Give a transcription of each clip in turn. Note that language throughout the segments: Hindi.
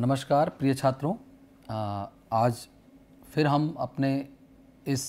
नमस्कार, प्रिय छात्रों। आज फिर हम अपने इस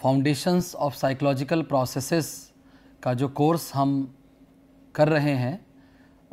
फाउंडेशंस ऑफ़ साइकोलॉजिकल प्रोसेसेस का जो कोर्स हम कर रहे हैं,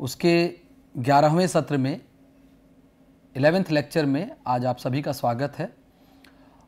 उसके ग्यारहवें सत्र में एलेवेंथ लेक्चर में आज आप सभी का स्वागत है।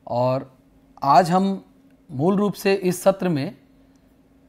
और आज हम मूल रूप से इस सत्र में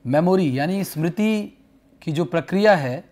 मेमोरी यानी स्मृति की जो प्रक्रिया है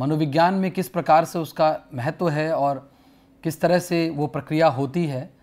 मनोविज्ञान में किस प्रकार से उसका महत्व है और किस तरह से वो प्रक्रिया होती है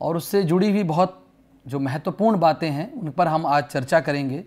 और उससे जुड़ी हुई बहुत जो महत्वपूर्ण बातें हैं, उन पर हम आज चर्चा करेंगे।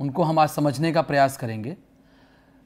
उनको हम आज समझने का प्रयास करेंगे।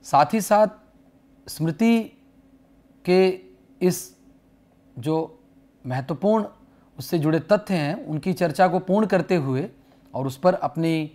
साथ ही साथ स्मृति के इस जो महत्वपूर्ण, उससे जुड़े तथ्य हैं, उनकी चर्चा को पूर्ण करते हुए और उस पर अपनी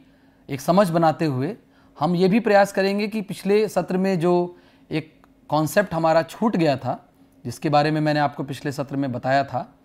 एक समझ बनाते हुए हम ये भी प्रयास करेंगे कि पिछले सत्र में जो एक कॉन्सेप्ट हमारा छूट गया था जिसके बारे में मैंने आपको पिछले सत्र में बताया था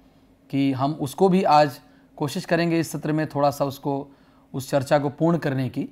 कि हम उसको भी आज कोशिश करेंगे इस सत्र में थोड़ा सा उसको उस चर्चा को पूर्ण करने की।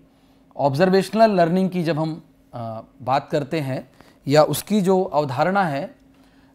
ऑब्जर्वेशनल लर्निंग की जब हम आ, बात करते हैं या उसकी जो अवधारणा है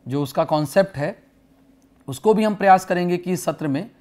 जो उसका कॉन्सेप्ट है उसको भी हम प्रयास करेंगे कि इस सत्र में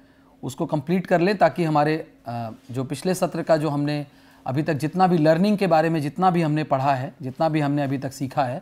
उसको कंप्लीट कर लें ताकि हमारे आ, जो पिछले सत्र का जो हमने अभी तक जितना भी लर्निंग के बारे में जितना भी हमने पढ़ा है, जितना भी हमने अभी तक सीखा है,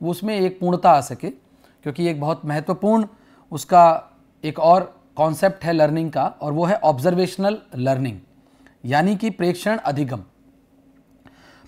वो उसमें एक पूर्णता आ सके, क्योंकि एक बहुत महत्वपूर्ण उसका एक और कॉन्सेप्ट है लर्निंग का, और वो है ऑब्जर्वेशनल लर्निंग यानी कि प्रेक्षण अधिगम।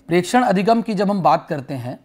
प्रेक्षण अधिगम की जब हम बात करते हैं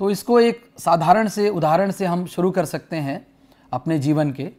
तो इसको एक साधारण से, उदाहरण से हम शुरू कर सकते हैं अपने जीवन के,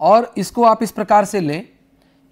और इसको आप इस प्रकार से लें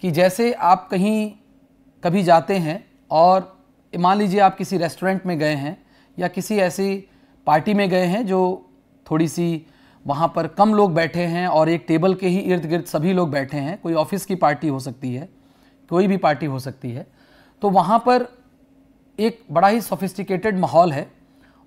कि जैसे आप कहीं, कभी जाते हैं और मान लीजिए आप किसी रेस्टोरेंट में गए हैं या किसी ऐसी पार्टी में गए हैं जो थोड़ी सी वहाँ पर कम लोग बैठे हैं और एक टेबल के ही इर्द गिर्द सभी लोग बैठे हैं, कोई ऑफ़िस की पार्टी हो सकती है, कोई भी पार्टी हो सकती है तो वहाँ पर एक बड़ा ही सोफिस्टिकेटेड माहौल है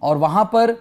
और वहाँ पर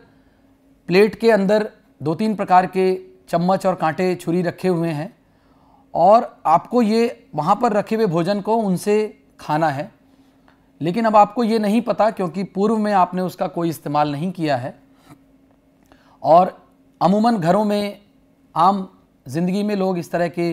प्लेट के अंदर दो तीन प्रकार के चम्मच और कांटे छुरी रखे हुए हैं और आपको ये वहाँ पर रखे हुए भोजन को उनसे खाना है। लेकिन अब आपको ये नहीं पता क्योंकि पूर्व में आपने उसका कोई इस्तेमाल नहीं किया है। और अमूमन घरों में आम ज़िंदगी में लोग इस तरह के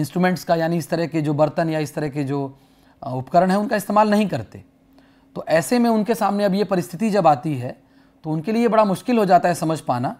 इंस्ट्रूमेंट्स का यानी इस तरह के जो बर्तन या इस तरह के जो उपकरण हैं, उनका इस्तेमाल नहीं करते। तो ऐसे में उनके सामने अब ये परिस्थिति जब आती है तो उनके लिए बड़ा मुश्किल हो जाता है समझ पाना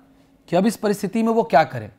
कि अब इस परिस्थिति में वो क्या करें।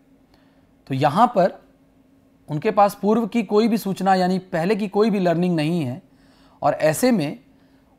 तो यहाँ पर उनके पास पूर्व की कोई भी सूचना यानी पहले की कोई भी लर्निंग नहीं है। और ऐसे में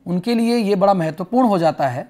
उनके लिए ये बड़ा महत्वपूर्ण हो जाता है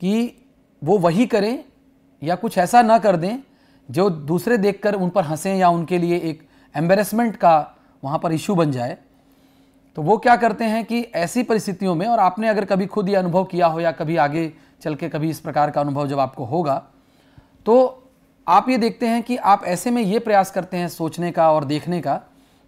कि वो वही करें या कुछ ऐसा ना कर दें जो दूसरे देखकर उन पर हंसें या उनके लिए एक एम्बेरसमेंट का वहाँ पर इशू बन जाए। तो वो क्या करते हैं कि ऐसी परिस्थितियों में, और आपने अगर कभी खुद ये अनुभव किया हो या कभी आगे चल के कभी इस प्रकार का अनुभव जब आपको होगा तो आप ये देखते हैं कि आप ऐसे में ये प्रयास करते हैं सोचने का और देखने का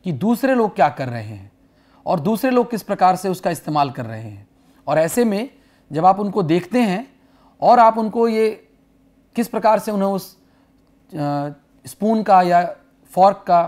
कि दूसरे लोग क्या कर रहे हैं। और दूसरे लोग किस प्रकार से उसका इस्तेमाल कर रहे हैं? और ऐसे में जब आप उनको देखते हैं और आप उनको ये किस प्रकार से उन्हें उस स्पून का या फॉर्क का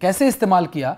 कैसे इस्तेमाल किया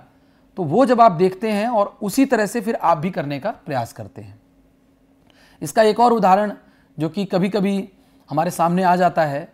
तो वो जब आप देखते हैं और उसी तरह से फिर आप भी करने का प्रयास करते हैं। इसका एक और उदाहरण जो कि कभी कभी हमारे सामने आ जाता है।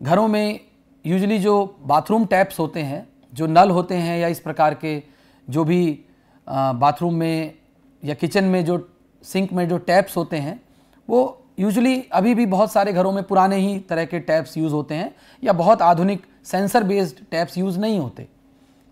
घरों में यूजली जो बाथरूम टैप्स होते हैं, जो नल होते हैं या इस प्रकार के जो भी बाथरूम में या किचन में जो सिंक में जो टैप्स होते हैं, वो यूजुअली अभी भी बहुत सारे घरों में पुराने ही तरह के टैप्स यूज़ होते हैं या बहुत आधुनिक सेंसर बेस्ड टैप्स यूज़ नहीं होते।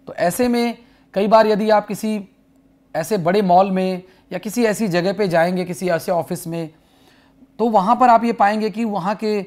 तो ऐसे में कई बार यदि आप किसी ऐसे बड़े मॉल में या किसी ऐसी जगह पे जाएँगे, किसी ऐसे ऑफ़िस में तो वहाँ पर आप ये पाएँगे कि वहाँ के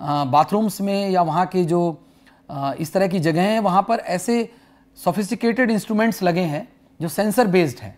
बाथरूम्स में या वहाँ के जो इस तरह की जगह हैं, वहाँ पर ऐसे सोफिस्टिकेटेड इंस्ट्रूमेंट्स लगे हैं जो सेंसर बेस्ड है।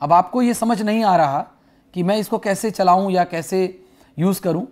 अब आपको ये समझ नहीं आ रहा कि मैं इसको कैसे चलाऊं या कैसे यूज़ करूँ।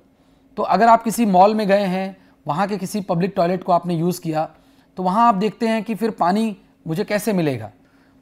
तो अगर आप किसी मॉल में गए हैं, वहाँ के किसी पब्लिक टॉयलेट को आपने यूज़ किया तो वहाँ आप देखते हैं कि फिर पानी मुझे कैसे मिलेगा।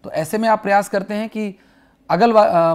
तो ऐसे में आप प्रयास करते हैं कि अगल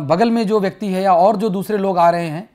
बगल में जो व्यक्ति है या और जो दूसरे लोग आ रहे हैं,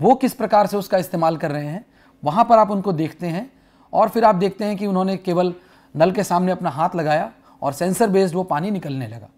वो किस प्रकार से उसका इस्तेमाल कर रहे हैं, वहाँ पर आप उनको देखते हैं और फिर आप देखते हैं कि उन्होंने केवल नल के सामने अपना हाथ लगाया और सेंसर बेस्ड वो पानी निकलने लगा।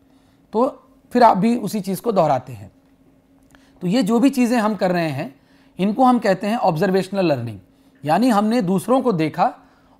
तो फिर आप भी उसी चीज़ को दोहराते हैं। तो ये जो भी चीज़ें हम कर रहे हैं, इनको हम कहते हैं ऑब्जर्वेशनल लर्निंग यानी हमने दूसरों को देखा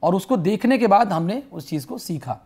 और उसको देखने के बाद हमने उस चीज़ को सीखा।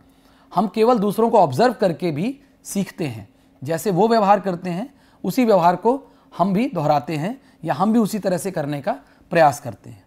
हम केवल दूसरों को ऑब्ज़र्व करके भी सीखते हैं। जैसे वो व्यवहार करते हैं, उसी व्यवहार को हम भी दोहराते हैं या हम भी उसी तरह से करने का प्रयास करते हैं।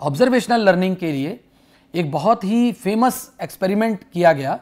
ऑब्जर्वेशनल लर्निंग के लिए एक बहुत ही फ़ेमस एक्सपेरिमेंट किया गया।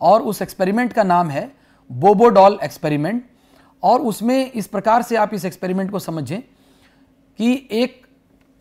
और उस एक्सपेरिमेंट का नाम है बोबोडॉल एक्सपेरिमेंट और उसमें इस प्रकार से आप इस एक्सपेरिमेंट को समझें कि एक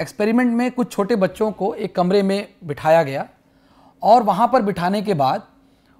एक्सपेरिमेंट में कुछ छोटे बच्चों को एक कमरे में बिठाया गया और वहाँ पर बिठाने के बाद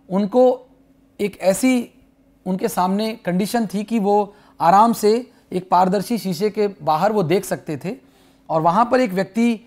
उनको एक ऐसी, उनके सामने कंडीशन थी कि वो आराम से एक पारदर्शी शीशे के बाहर वो देख सकते थे और वहाँ पर एक व्यक्ति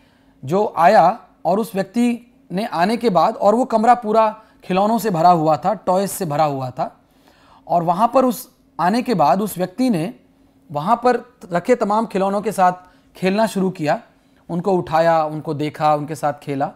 जो आया और उस व्यक्ति ने आने के बाद और वो कमरा पूरा खिलौनों से भरा हुआ था टॉयस से भरा हुआ था। और वहाँ पर उस, आने के बाद उस व्यक्ति ने वहाँ पर रखे तमाम खिलौनों के साथ खेलना शुरू किया। उनको उठाया, उनको देखा, उनके साथ खेला।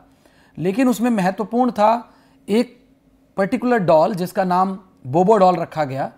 लेकिन उसमें महत्वपूर्ण था एक पर्टिकुलर डॉल जिसका नाम बोबो डॉल रखा गया।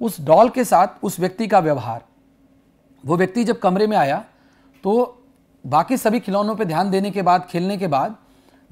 उस डॉल के साथ उस व्यक्ति का व्यवहार। वो व्यक्ति जब कमरे में आया तो बाकी सभी खिलौनों पर ध्यान देने के बाद, खेलने के बाद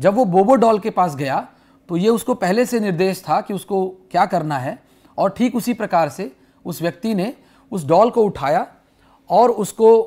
जब वो बोबो डॉल के पास गया तो ये उसको पहले से निर्देश था कि उसको क्या करना है। और ठीक उसी प्रकार से उस व्यक्ति ने उस डॉल को उठाया और उसको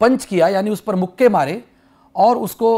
पंच किया, यानी उस पर मुक्के मारे और उसको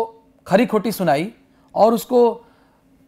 खरी खोटी सुनाई और उसको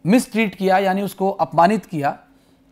मिसट्रीट किया, यानी उसको अपमानित किया।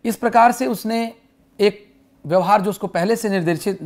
इस प्रकार से उसने एक व्यवहार जो उसको पहले से निर्देशित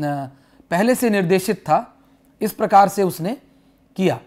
पहले से निर्देशित था, इस प्रकार से उसने किया।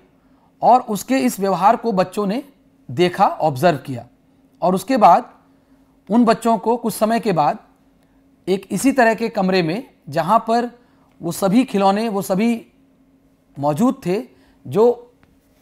और उसके इस व्यवहार को बच्चों ने देखा ऑब्ज़र्व किया। और उसके बाद, उन बच्चों को कुछ समय के बाद, एक इसी तरह के कमरे में, जहाँ पर वो सभी खिलौने, वो सभी मौजूद थे, जो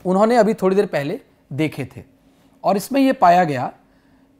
उन्होंने अभी थोड़ी देर पहले देखे थे। और इसमें ये पाया गया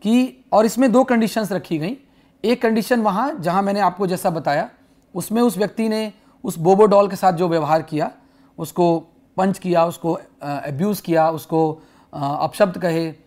कि, और इसमें दो कंडीशंस रखी गई। एक कंडीशन वहाँ, जहाँ मैंने आपको जैसा बताया, उसमें उस व्यक्ति ने उस बोबो डॉल के साथ जो व्यवहार किया, उसको पंच किया, उसको एब्यूज़ किया, उसको अपशब्द कहे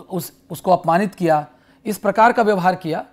उस, उसको अपमानित किया, इस प्रकार का व्यवहार किया,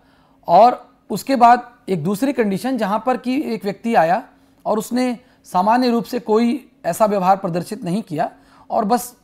और उसके बाद एक दूसरी कंडीशन जहाँ पर कि एक व्यक्ति आया और उसने सामान्य रूप से कोई ऐसा व्यवहार प्रदर्शित नहीं किया और बस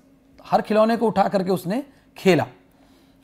हर खिलौने को उठा करके उसने खेला।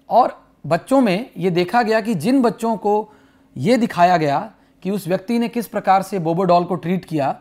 और बच्चों में ये देखा गया कि जिन बच्चों को ये दिखाया गया कि उस व्यक्ति ने किस प्रकार से बोबो डॉल को ट्रीट किया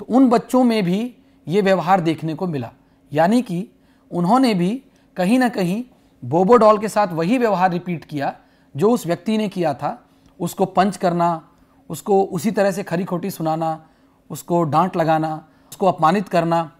तो उन बच्चों में भी ये व्यवहार देखने को मिला। यानी कि उन्होंने भी कहीं ना कहीं बोबो डॉल के साथ वही व्यवहार रिपीट किया जो उस व्यक्ति ने किया था। उसको पंच करना, उसको उसी तरह से खरी खोटी सुनाना, उसको डांट लगाना, उसको अपमानित करना।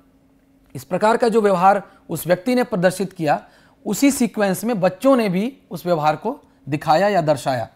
इस प्रकार का जो व्यवहार उस व्यक्ति ने प्रदर्शित किया, उसी सीक्वेंस में बच्चों ने भी उस व्यवहार को दिखाया या दर्शाया।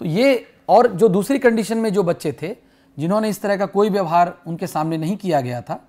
तो ये और जो दूसरी कंडीशन में जो बच्चे थे, जिन्होंने इस तरह का कोई व्यवहार उनके सामने नहीं किया गया था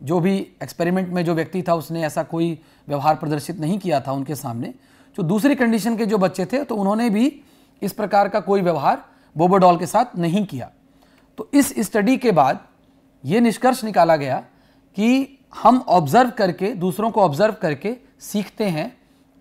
जो भी एक्सपेरिमेंट में जो व्यक्ति था, उसने ऐसा कोई व्यवहार प्रदर्शित नहीं किया था उनके सामने। जो दूसरी कंडीशन के जो बच्चे थे तो उन्होंने भी इस प्रकार का कोई व्यवहार बोबोडॉल के साथ नहीं किया। तो इस स्टडी के बाद ये निष्कर्ष निकाला गया कि हम ऑब्ज़र्व करके, दूसरों को ऑब्ज़र्व करके सीखते हैं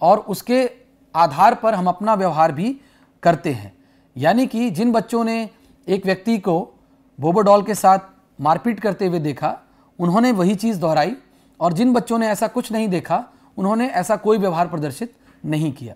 और उसके आधार पर हम अपना व्यवहार भी करते हैं। यानी कि जिन बच्चों ने एक व्यक्ति को बोबोडॉल के साथ मारपीट करते हुए देखा उन्होंने वही चीज़ दोहराई और जिन बच्चों ने ऐसा कुछ नहीं देखा, उन्होंने ऐसा कोई व्यवहार प्रदर्शित नहीं किया।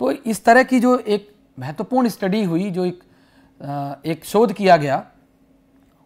तो इस तरह की जो एक महत्वपूर्ण स्टडी हुई, जो एक एक शोध किया गया,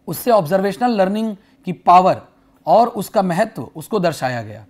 उससे ऑब्जर्वेशनल लर्निंग की पावर और उसका महत्व उसको दर्शाया गया।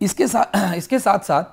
इसके साथ इसके साथ साथ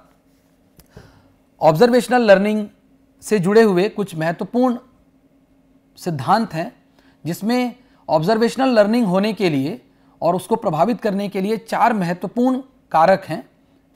ऑब्जर्वेशनल लर्निंग से जुड़े हुए कुछ महत्वपूर्ण सिद्धांत हैं, जिसमें ऑब्जर्वेशनल लर्निंग होने के लिए और उसको प्रभावित करने के लिए चार महत्वपूर्ण कारक हैं।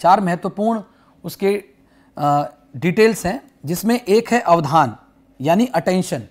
चार महत्वपूर्ण उसके डिटेल्स हैं, जिसमें एक है अवधान, यानी अटेंशन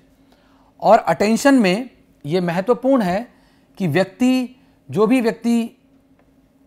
और अटेंशन में ये महत्वपूर्ण है कि व्यक्ति, जो भी व्यक्ति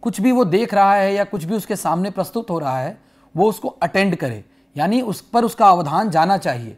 कुछ भी वो देख रहा है या कुछ भी उसके सामने प्रस्तुत हो रहा है, वो उसको अटेंड करे। यानी उस पर उसका अवधान जाना चाहिए।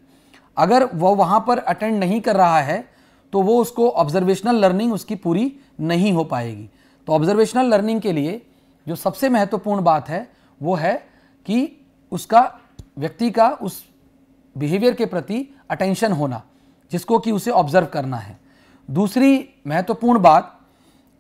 अगर वो वहाँ पर अटेंड नहीं कर रहा है तो वो उसको ऑब्जर्वेशनल लर्निंग उसकी पूरी नहीं हो पाएगी। तो ऑब्जर्वेशनल लर्निंग के लिए जो सबसे महत्वपूर्ण बात है, वो है कि उसका, व्यक्ति का उस बिहेवियर के प्रति अटेंशन होना, जिसको कि उसे ऑब्ज़र्व करना है। दूसरी महत्वपूर्ण बात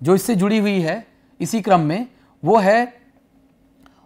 जो इससे जुड़ी हुई है इसी क्रम में, वो है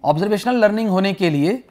ऑब्जर्वेशनल लर्निंग होने के लिए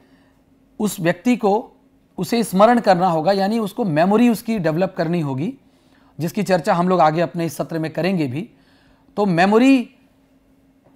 उस व्यक्ति को उसे स्मरण करना होगा, यानी उसको मेमोरी उसकी डेवलप करनी होगी, जिसकी चर्चा हम लोग आगे अपने इस सत्र में करेंगे भी। तो मेमोरी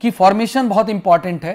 की फॉर्मेशन बहुत इंपॉर्टेंट है,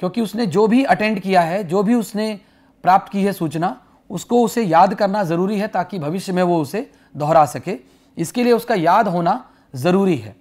क्योंकि उसने जो भी अटेंड किया है, जो भी उसने प्राप्त की है सूचना, उसको उसे याद करना ज़रूरी है ताकि भविष्य में वो उसे दोहरा सके। इसके लिए उसका याद होना ज़रूरी है।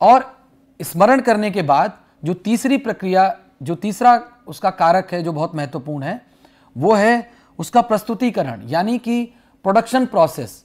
और स्मरण करने के बाद जो तीसरी प्रक्रिया, जो तीसरा उसका कारक है, जो बहुत महत्वपूर्ण है, वो है उसका प्रस्तुतिकरण, यानी कि प्रोडक्शन प्रोसेस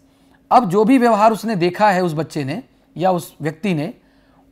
अब जो भी व्यवहार उसने देखा है उस बच्चे ने या उस व्यक्ति ने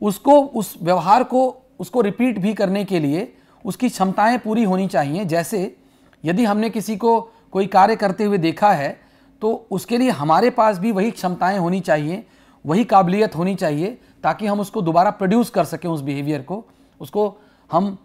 उसको, उस व्यवहार को, उसको रिपीट भी करने के लिए उसकी क्षमताएँ पूरी होनी चाहिए। जैसे यदि हमने किसी को कोई कार्य करते हुए देखा है तो उसके लिए हमारे पास भी वही क्षमताएँ होनी चाहिए, वही काबिलियत होनी चाहिए, ताकि हम उसको दोबारा प्रोड्यूस कर सकें उस बिहेवियर को, उसको हम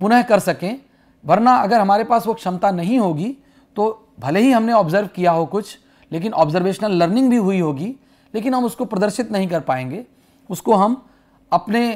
पुनः कर सकें। वरना अगर हमारे पास वो क्षमता नहीं होगी तो भले ही हमने ऑब्ज़र्व किया हो कुछ, लेकिन ऑब्जर्वेशनल लर्निंग भी हुई होगी लेकिन हम उसको प्रदर्शित नहीं कर पाएँगे उसको हम अपने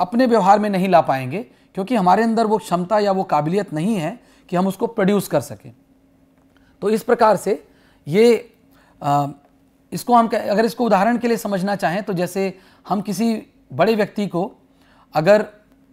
अपने व्यवहार में नहीं ला पाएँगे क्योंकि हमारे अंदर वो क्षमता या वो काबिलियत नहीं है कि हम उसको प्रोड्यूस कर सकें। तो इस प्रकार से ये आ, इसको हम अगर इसको उदाहरण के लिए समझना चाहें तो जैसे हम किसी बड़े व्यक्ति को अगर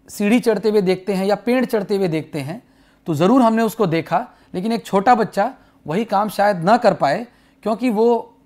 सीढ़ी चढ़ते हुए देखते हैं या पेड़ चढ़ते हुए देखते हैं तो ज़रूर हमने उसको देखा लेकिन एक छोटा बच्चा वही काम शायद ना कर पाए क्योंकि वो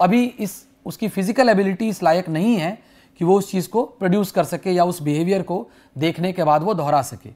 अभी इस उसकी फ़िज़िकल एबिलिटी इस लायक नहीं है कि वो उस चीज़ को प्रोड्यूस कर सके या उस बिहेवियर को देखने के बाद वो दोहरा सके।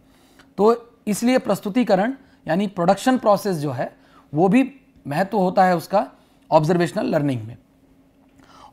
तो इसलिए प्रस्तुतिकरण, यानी प्रोडक्शन प्रोसेस जो है, वो भी महत्व होता है उसका ऑब्जर्वेशनल लर्निंग में।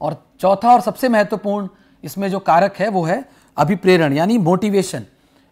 और चौथा और सबसे महत्वपूर्ण इसमें जो कारक है, वो है अभिप्रेरण, यानी मोटिवेशन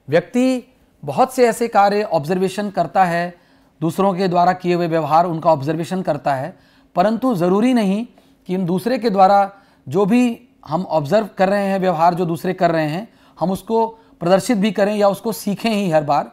व्यक्ति बहुत से ऐसे कार्य ऑब्जर्वेशन करता है, दूसरों के द्वारा किए हुए व्यवहार उनका ऑब्जर्वेशन करता है, परंतु ज़रूरी नहीं कि हम दूसरे के द्वारा जो भी हम ऑब्ज़र्व कर रहे हैं, व्यवहार जो दूसरे कर रहे हैं, हम उसको प्रदर्शित भी करें या उसको सीखें ही हर बार।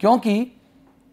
क्योंकि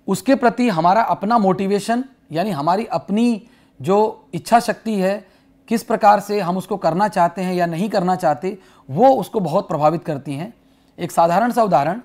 उसके प्रति हमारा अपना मोटिवेशन यानी हमारी अपनी जो इच्छा शक्ति है, किस प्रकार से हम उसको करना चाहते हैं या नहीं करना चाहते, वो उसको बहुत प्रभावित करती हैं। एक साधारण सा उदाहरण,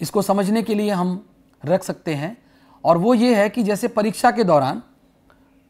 इसको समझने के लिए हम रख सकते हैं। और वो ये है कि जैसे परीक्षा के दौरान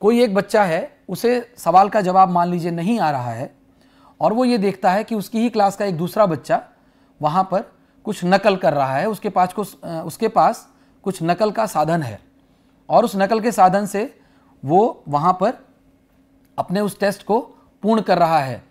कोई एक बच्चा है, उसे सवाल का जवाब मान लीजिए नहीं आ रहा है और वो ये देखता है कि उसकी ही क्लास का एक दूसरा बच्चा वहाँ पर कुछ नकल कर रहा है, उसके पास कुछ उसके पास कुछ नकल का साधन है और उस नकल के साधन से वो वहाँ पर अपने उस टेस्ट को पूर्ण कर रहा है।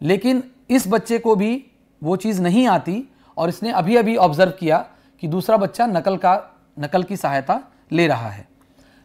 लेकिन इस बच्चे को भी वो चीज़ नहीं आती और इसने अभी अभी ऑब्ज़र्व किया कि दूसरा बच्चा नकल का, नकल की सहायता ले रहा है।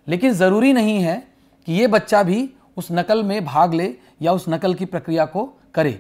लेकिन ज़रूरी नहीं है कि ये बच्चा भी उस नकल में भाग ले या उस नकल की प्रक्रिया को करे।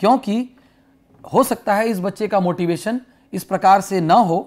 क्योंकि हो सकता है इस बच्चे का मोटिवेशन इस प्रकार से न हो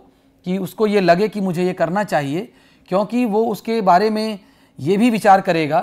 कि उसको ये लगे कि मुझे ये करना चाहिए, क्योंकि वो उसके बारे में ये भी विचार करेगा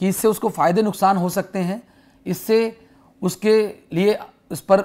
कि इससे उसको फ़ायदे नुकसान हो सकते हैं। इससे उसके लिए इस पर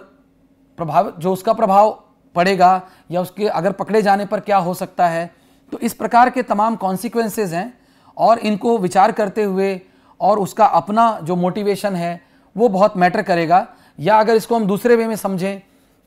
प्रभाव, जो उसका प्रभाव पड़ेगा या उसके अगर पकड़े जाने पर क्या हो सकता है। तो इस प्रकार के तमाम कॉन्सिक्वेंसेज हैं। और इनको विचार करते हुए और उसका अपना जो मोटिवेशन है वो बहुत मैटर करेगा। या अगर इसको हम दूसरे वे में समझें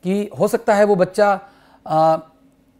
कि हो सकता है वो बच्चा आ,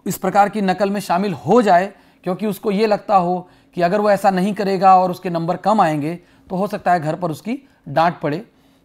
इस प्रकार की नकल में शामिल हो जाए क्योंकि उसको ये लगता हो कि अगर वो ऐसा नहीं करेगा और उसके नंबर कम आएँगे तो हो सकता है घर पर उसकी डांट पड़े।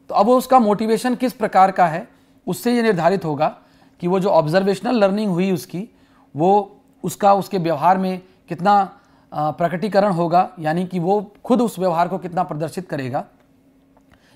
तो अब वो उसका मोटिवेशन किस प्रकार का है उससे ये निर्धारित होगा कि वो जो ऑब्जर्वेशनल लर्निंग हुई उसकी वो उसका उसके व्यवहार में कितना प्रकटीकरण होगा, यानी कि वो खुद उस व्यवहार को कितना प्रदर्शित करेगा,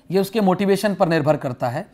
ये उसके मोटिवेशन पर निर्भर करता है।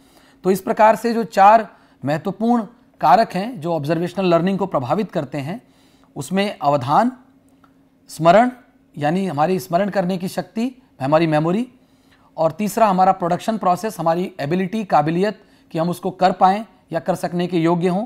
तो इस प्रकार से जो चार महत्वपूर्ण कारक हैं, जो ऑब्जर्वेशनल लर्निंग को प्रभावित करते हैं, उसमें अवधान, स्मरण, यानी हमारी स्मरण करने की शक्ति, हमारी मेमोरी और तीसरा हमारा प्रोडक्शन प्रोसेस हमारी एबिलिटी काबिलियत कि हम उसको कर पाएँ या कर सकने के योग्य हों।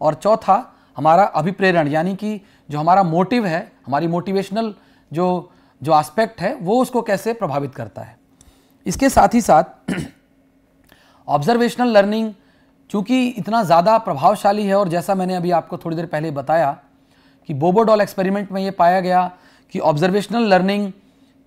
और चौथा हमारा अभिप्रेरण, यानी कि जो हमारा मोटिव है, हमारी मोटिवेशनल जो जो एस्पेक्ट है, वो उसको कैसे प्रभावित करता है। इसके साथ ही साथ ऑब्जर्वेशनल लर्निंग चूँकि इतना ज़्यादा प्रभावशाली है, और जैसा मैंने अभी आपको थोड़ी देर पहले बताया कि बोबोडॉल एक्सपेरिमेंट में ये पाया गया कि ऑब्जर्वेशनल लर्निंग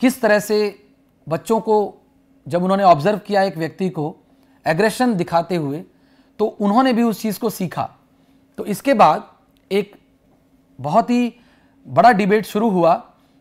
किस तरह से बच्चों को, जब उन्होंने ऑब्ज़र्व किया एक व्यक्ति को एग्रेशन दिखाते हुए तो उन्होंने भी उस चीज़ को सीखा। तो इसके बाद एक बहुत ही बड़ा डिबेट शुरू हुआ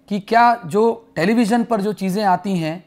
कि क्या जो टेलीविज़न पर जो चीज़ें आती हैं,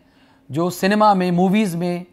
जो सिनेमा में मूवीज़ में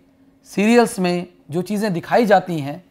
सीरियल्स में जो चीज़ें दिखाई जाती हैं,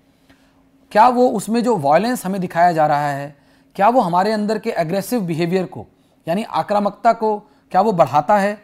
क्या वो उसमें जो वायलेंस हमें दिखाया जा रहा है, क्या वो हमारे अंदर के एग्रेसिव बिहेवियर को, यानी आक्रामकता को, क्या वो बढ़ाता है,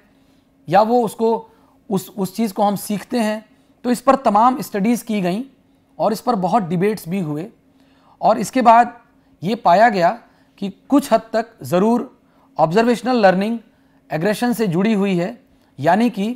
या वो उसको, उस उस चीज़ को हम सीखते हैं तो इस पर तमाम स्टडीज़ की गई और इस पर बहुत डिबेट्स भी हुए। और इसके बाद ये पाया गया कि कुछ हद तक ज़रूर ऑब्जर्वेशनल लर्निंग एग्रेशन से जुड़ी हुई है यानी कि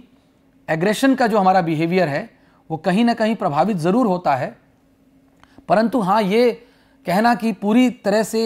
एग्रेशन का जो हमारा बिहेवियर है वो कहीं ना कहीं प्रभावित ज़रूर होता है। परंतु हाँ ये कहना कि पूरी तरह से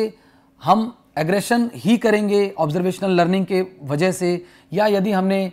हम एग्रेशन ही करेंगे ऑब्जर्वेशनल लर्निंग के वजह से या यदि हमने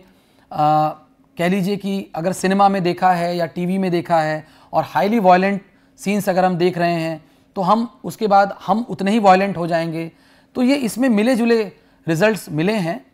आ, कह लीजिए कि अगर सिनेमा में देखा है या टीवी में देखा है और हाईली वायलेंट सीन्स अगर हम देख रहे हैं तो हम, उसके बाद हम उतने ही वायलेंट हो जाएँगे। तो ये इसमें मिले जुले रिजल्ट्स मिले हैं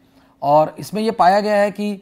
और इसमें ये पाया गया है कि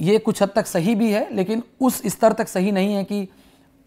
ये कुछ हद तक सही भी है, लेकिन उस स्तर तक सही नहीं है कि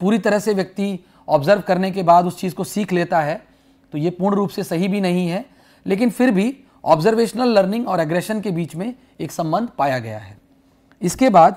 पूरी तरह से व्यक्ति ऑब्ज़र्व करने के बाद उस चीज़ को सीख लेता है। तो ये पूर्ण रूप से सही भी नहीं है, लेकिन फिर भी ऑब्जर्वेशनल लर्निंग और एग्रेशन के बीच में एक संबंध पाया गया है। इसके बाद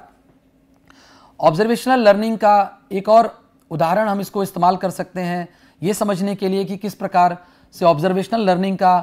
ऑब्जर्वेशनल लर्निंग का एक और उदाहरण हम इसको इस्तेमाल कर सकते हैं। ये समझने के लिए कि किस प्रकार से ऑब्जर्वेशनल लर्निंग का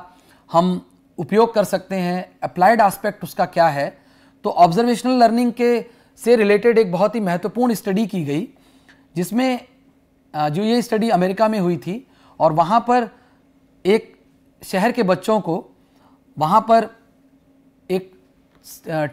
हम उपयोग कर सकते हैं अप्लाइड एस्पेक्ट उसका क्या है। तो ऑब्जर्वेशनल लर्निंग के से रिलेटेड एक बहुत ही महत्वपूर्ण स्टडी की गई, जिसमें जो ये स्टडी अमेरिका में हुई थी और वहाँ पर एक शहर के बच्चों को वहाँ पर एक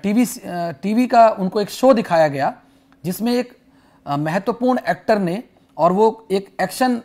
टीवी टीवी का उनको एक शो दिखाया गया, जिसमें एक महत्वपूर्ण एक्टर ने और वो एक एक्शन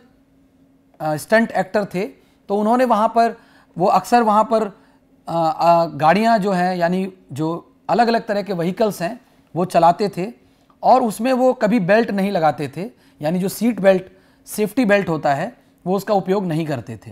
स्टंट एक्टर थे तो उन्होंने वहाँ पर, वो अक्सर वहाँ पर गाड़ियाँ जो हैं, यानी जो अलग अलग तरह के व्हीकल्स हैं, वो चलाते थे और उसमें वो कभी बेल्ट नहीं लगाते थे, यानी जो सीट बेल्ट सेफ्टी बेल्ट होता है, वो उसका उपयोग नहीं करते थे।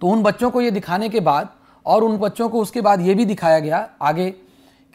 तो उन बच्चों को ये दिखाने के बाद और उन बच्चों को उसके बाद ये भी दिखाया गया आगे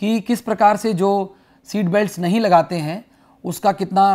कि किस प्रकार से जो सीट बेल्ट्स नहीं लगाते हैं, उसका कितना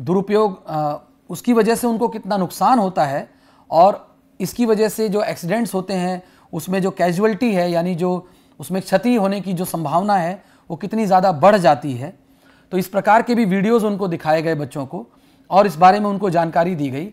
दुरुपयोग उसकी वजह से उनको कितना नुकसान होता है और इसकी वजह से जो एक्सीडेंट्स होते हैं, उसमें जो कैजुअलिटी है, यानी जो उसमें क्षति होने की जो संभावना है, वो कितनी ज़्यादा बढ़ जाती है। तो इस प्रकार के भी वीडियोज़ उनको दिखाए गए बच्चों को और इस बारे में उनको जानकारी दी गई।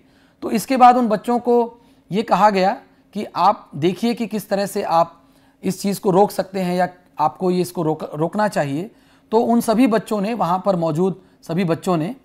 तो इसके बाद उन बच्चों को ये कहा गया कि आप देखिए कि किस तरह से आप इस चीज़ को रोक सकते हैं या आपको ये इसको रोक, रोकना चाहिए। तो उन सभी बच्चों ने, वहाँ पर मौजूद सभी बच्चों ने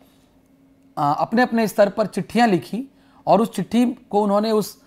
अपने अपने स्तर पर चिट्ठियाँ लिखी और उस चिट्ठी को उन्होंने उस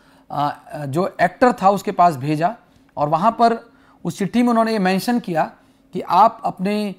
जो एक्टर था उसके पास भेजा और वहाँ पर उस चिट्ठी में उन्होंने ये मेंशन किया कि आप अपने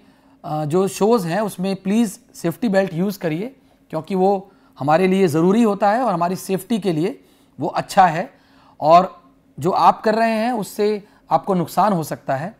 जो शोज़ हैं उसमें प्लीज़ सेफ्टी बेल्ट यूज़ करिए क्योंकि वो हमारे लिए ज़रूरी होता है और हमारी सेफ्टी के लिए वो अच्छा है और जो आप कर रहे हैं उससे आपको नुकसान हो सकता है।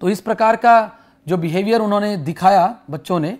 तो इस प्रकार का जो बिहेवियर उन्होंने दिखाया बच्चों ने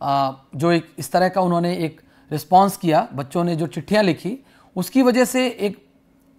जो एक इस तरह का उन्होंने एक रिस्पॉन्स किया बच्चों ने जो चिट्ठियाँ लिखी उसकी वजह से एक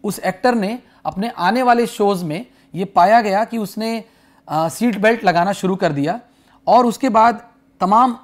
उस एक्टर ने अपने आने वाले शोज़ में ये पाया गया कि उसने सीट बेल्ट लगाना शुरू कर दिया और उसके बाद तमाम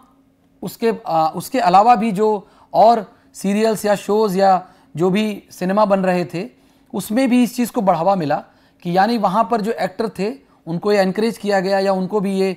उसके आ, उसके अलावा भी जो और सीरियल्स या शोज़ या जो भी सिनेमा बन रहे थे उसमें भी इस चीज़ को बढ़ावा मिला कि यानी वहाँ पर जो एक्टर थे उनको ये इनक्रेज किया गया या उनको भी ये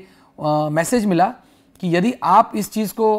मैसेज मिला कि यदि आप इस चीज़ को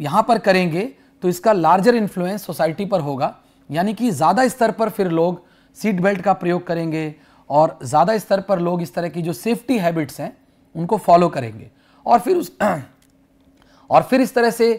यहाँ पर करेंगे तो इसका लार्जर इन्फ्लुएंस सोसाइटी पर होगा। यानी कि ज़्यादा स्तर पर फिर लोग सीट बेल्ट का प्रयोग करेंगे और ज़्यादा स्तर पर लोग इस तरह की जो सेफ्टी हैबिट्स हैं, उनको फॉलो करेंगे। और फिर उस, और फिर इस तरह से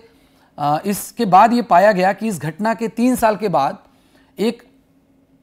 इसके बाद ये पाया गया कि इस घटना के तीन साल के बाद एक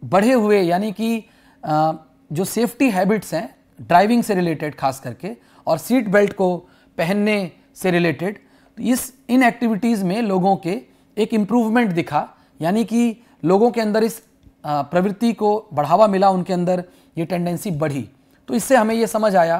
बढ़े हुए, यानी कि जो सेफ्टी हैबिट्स हैं ड्राइविंग से रिलेटेड खास करके, और सीट बेल्ट को पहनने से रिलेटेड तो इस इन एक्टिविटीज़ में लोगों के एक इम्प्रूवमेंट दिखा। यानी कि लोगों के अंदर इस प्रवृत्ति को बढ़ावा मिला, उनके अंदर ये टेंडेंसी बढ़ी। तो इससे हमें ये समझ आया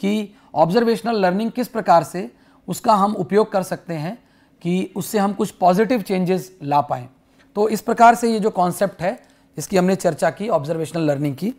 कि ऑब्जर्वेशनल लर्निंग किस प्रकार से उसका हम उपयोग कर सकते हैं कि उससे हम कुछ पॉजिटिव चेंजेस ला पाएँ। तो इस प्रकार से ये जो कॉन्सेप्ट है, इसकी हमने चर्चा की ऑब्जर्वेशनल लर्निंग की।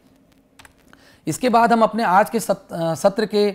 इसके बाद हम अपने आज के सत्र के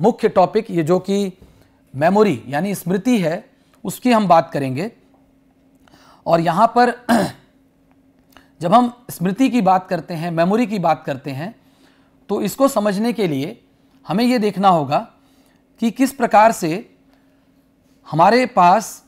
मुख्य टॉपिक ये जो कि मेमोरी यानी स्मृति है, उसकी हम बात करेंगे। और यहाँ पर जब हम स्मृति की बात करते हैं मेमोरी की बात करते हैं तो इसको समझने के लिए हमें ये देखना होगा कि किस प्रकार से हमारे पास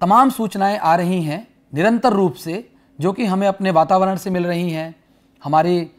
तमाम सूचनाएँ आ रही हैं, निरंतर रूप से, जो कि हमें अपने वातावरण से मिल रही हैं, हमारी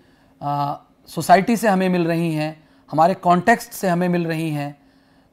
सोसाइटी से हमें मिल रही हैं हमारे कॉन्टेक्स्ट से हमें मिल रही हैं।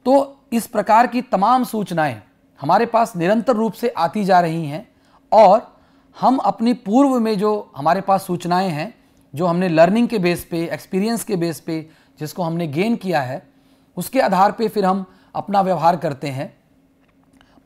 तो इस प्रकार की तमाम सूचनाएँ हमारे पास निरंतर रूप से आती जा रही हैं और हम अपनी पूर्व में जो हमारे पास सूचनाएँ हैं, जो हमने लर्निंग के बेस पे एक्सपीरियंस के बेस पे, जिसको हमने गेन किया है, उसके आधार पे फिर हम अपना व्यवहार करते हैं।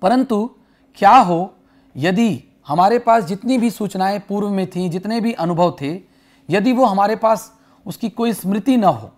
परंतु क्या हो, यदि हमारे पास जितनी भी सूचनाएँ पूर्व में थी, जितने भी अनुभव थे, यदि वो हमारे पास उसकी कोई स्मृति न हो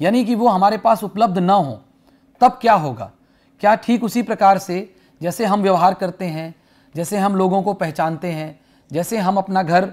यानी कि वो हमारे पास उपलब्ध न हो, तब क्या होगा? क्या ठीक उसी प्रकार से जैसे हम व्यवहार करते हैं, जैसे हम लोगों को पहचानते हैं, जैसे हम अपना घर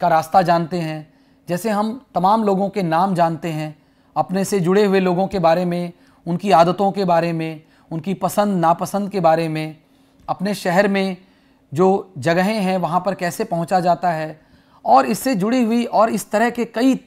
का रास्ता जानते हैं, जैसे हम तमाम लोगों के नाम जानते हैं, अपने से जुड़े हुए लोगों के बारे में, उनकी आदतों के बारे में, उनकी पसंद, नापसंद के बारे में, अपने शहर में जो जगहें हैं, वहाँ पर कैसे पहुँचा जाता है, और इससे जुड़ी हुई और इस तरह के कई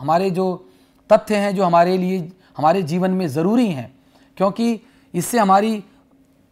हमारे जो तथ्य हैं जो हमारे लिए, हमारे जीवन में ज़रूरी हैं, क्योंकि इससे हमारी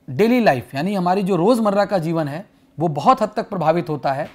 डेली लाइफ यानी हमारी जो रोज़मर्रा का जीवन है, वो बहुत हद तक प्रभावित होता है,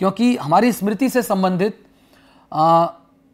क्योंकि हमारी स्मृति से संबंधित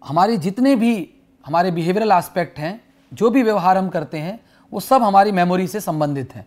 हमारे जितने भी, हमारे बिहेवियरल एस्पेक्ट हैं, जो भी व्यवहार हम करते हैं, वो सब हमारी मेमोरी से संबंधित हैं।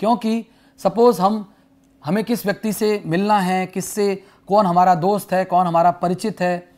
क्योंकि सपोज़ हम, हमें किस व्यक्ति से मिलना है, किससे, कौन हमारा दोस्त है, कौन हमारा परिचित है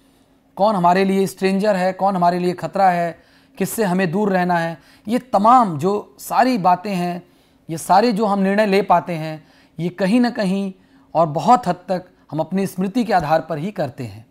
कौन हमारे लिए स्ट्रेंजर है, कौन हमारे लिए खतरा है, किससे हमें दूर रहना है, ये तमाम जो सारी बातें हैं, ये सारे जो हम निर्णय ले पाते हैं, ये कहीं ना कहीं और बहुत हद तक हम अपनी स्मृति के आधार पर ही करते हैं।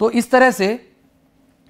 तो इस तरह से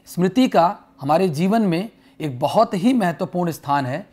स्मृति का हमारे जीवन में एक बहुत ही महत्वपूर्ण स्थान है,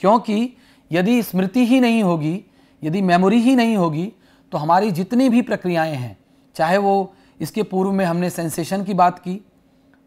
क्योंकि यदि स्मृति ही नहीं होगी, यदि मेमोरी ही नहीं होगी तो हमारी जितनी भी प्रक्रियाएँ हैं, चाहे वो इसके पूर्व में हमने सेंसेशन की बात की,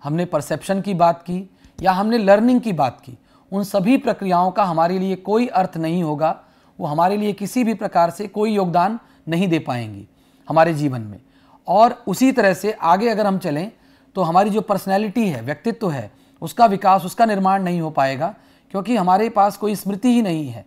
हमने परसेप्शन की बात की, या हमने लर्निंग की बात की, उन सभी प्रक्रियाओं का हमारे लिए कोई अर्थ नहीं होगा, वो हमारे लिए किसी भी प्रकार से कोई योगदान नहीं दे पाएँगी हमारे जीवन में। और उसी तरह से आगे अगर हम चलें तो हमारी जो पर्सनैलिटी है, व्यक्तित्व है, उसका विकास, उसका निर्माण नहीं हो पाएगा, क्योंकि हमारे पास कोई स्मृति ही नहीं है।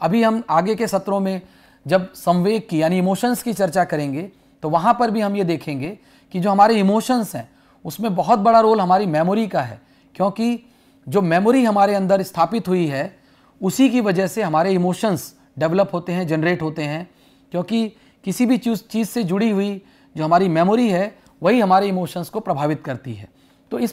अभी हम आगे के सत्रों में जब संवेग की, यानी इमोशंस की चर्चा करेंगे तो वहाँ पर भी हम ये देखेंगे कि जो हमारे इमोशंस हैं, उसमें बहुत बड़ा रोल हमारी मेमोरी का है, क्योंकि जो मेमोरी हमारे अंदर स्थापित हुई है, उसी की वजह से हमारे इमोशंस डेवलप होते हैं जनरेट होते हैं, क्योंकि किसी भी चीज़ चीज़ से जुड़ी हुई जो हमारी मेमोरी है, वही हमारे इमोशंस को प्रभावित करती है। तो इस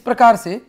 प्रकार से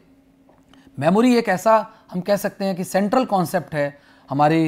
मेमोरी एक ऐसा, हम कह सकते हैं कि सेंट्रल कॉन्सेप्ट है हमारे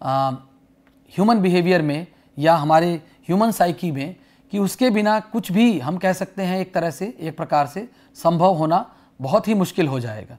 ह्यूमन बिहेवियर में या हमारे ह्यूमन साइकी में कि उसके बिना कुछ भी हम कह सकते हैं एक तरह से एक प्रकार से संभव होना बहुत ही मुश्किल हो जाएगा।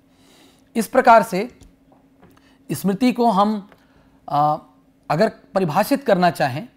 इस प्रकार से स्मृति को हम आ, अगर परिभाषित करना चाहें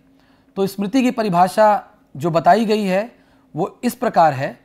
तो स्मृति की परिभाषा जो बताई गई है वो इस प्रकार है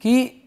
कि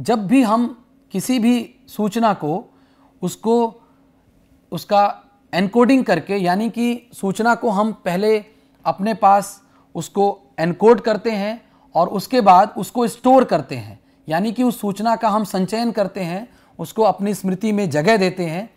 जब भी हम किसी भी सूचना को उसको उसका एनकोडिंग करके यानी कि सूचना को हम पहले अपने पास उसको एनकोड करते हैं और उसके बाद उसको स्टोर करते हैं। यानी कि उस सूचना का हम संचयन करते हैं, उसको अपनी स्मृति में जगह देते हैं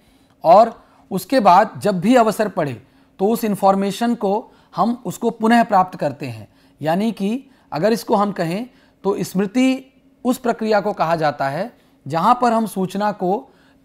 और उसके बाद जब भी अवसर पड़े तो उस इन्फॉर्मेशन को हम उसको पुनः प्राप्त करते हैं। यानी कि अगर इसको हम कहें तो स्मृति उस प्रक्रिया को कहा जाता है, जहाँ पर हम सूचना को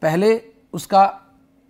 पहले उसका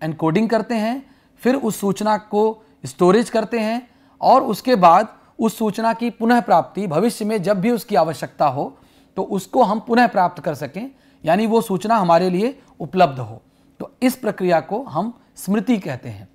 एनकोडिंग करते हैं, फिर उस सूचना को स्टोरेज करते हैं और उसके बाद उस सूचना की पुनः प्राप्ति भविष्य में जब भी उसकी आवश्यकता हो तो उसको हम पुनः प्राप्त कर सकें, यानी वो सूचना हमारे लिए उपलब्ध हो। तो इस प्रक्रिया को हम स्मृति कहते हैं।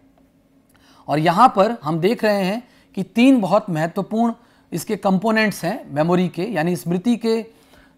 और यहाँ पर हम देख रहे हैं कि तीन बहुत महत्वपूर्ण इसके कंपोनेंट्स हैं मेमोरी के, यानी स्मृति के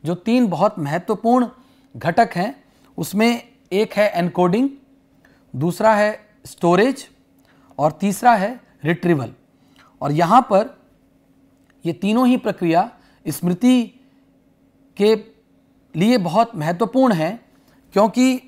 जो तीन बहुत महत्वपूर्ण घटक हैं, उसमें एक है एनकोडिंग दूसरा है स्टोरेज और तीसरा है रिट्रीवल और यहाँ पर ये तीनों ही प्रक्रिया स्मृति के लिए बहुत महत्वपूर्ण है, क्योंकि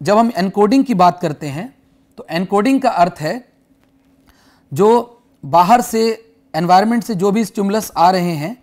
जब हम एनकोडिंग की बात करते हैं तो एनकोडिंग का अर्थ है, जो बाहर से एनवायरनमेंट से जो भी स्टिमुलस आ रहे हैं,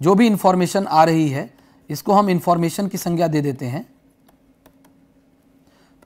जो भी इंफॉर्मेशन आ रही है, इसको हम इंफॉर्मेशन की संज्ञा दे देते हैं।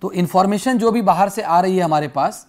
तो इंफॉर्मेशन जो भी बाहर से आ रही है हमारे पास,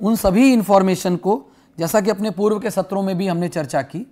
उन सभी इंफॉर्मेशन को, जैसा कि अपने पूर्व के सत्रों में भी हमने चर्चा की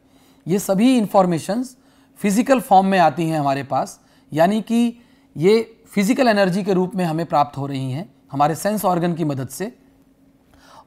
ये सभी इंफॉर्मेशंस फ़िज़िकल फॉर्म में आती हैं हमारे पास, यानी कि ये फ़िज़िकल एनर्जी के रूप में हमें प्राप्त हो रही हैं हमारे सेंस ऑर्गन की मदद से।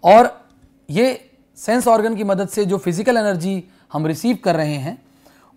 और ये सेंस ऑर्गन की मदद से जो फ़िज़िकल एनर्जी हम रिसीव कर रहे हैं,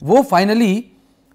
वो फाइनली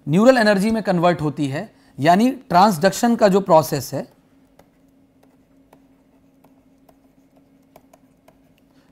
न्यूरल एनर्जी में कन्वर्ट होती है, यानी ट्रांसडक्शन का जो प्रोसेस है,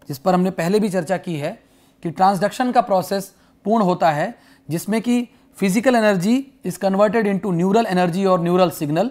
जिस पर हमने पहले भी चर्चा की है कि ट्रांसडक्शन का प्रोसेस पूर्ण होता है, जिसमें कि physical energy is converted into neural energy और न्यूरल सिग्नल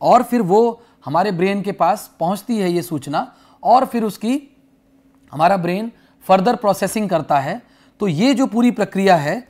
और फिर वो हमारे ब्रेन के पास पहुँचती है ये सूचना, और फिर उसकी हमारा ब्रेन फर्दर प्रोसेसिंग करता है। तो ये जो पूरी प्रक्रिया है,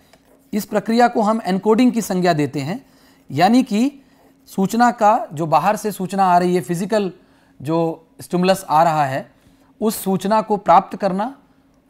इस प्रक्रिया को हम एनकोडिंग की संज्ञा देते हैं। यानी कि सूचना का जो बाहर से सूचना आ रही है फ़िज़िकल जो स्टिमुलस आ रहा है, उस सूचना को प्राप्त करना,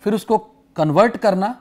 फिर उसको कन्वर्ट करना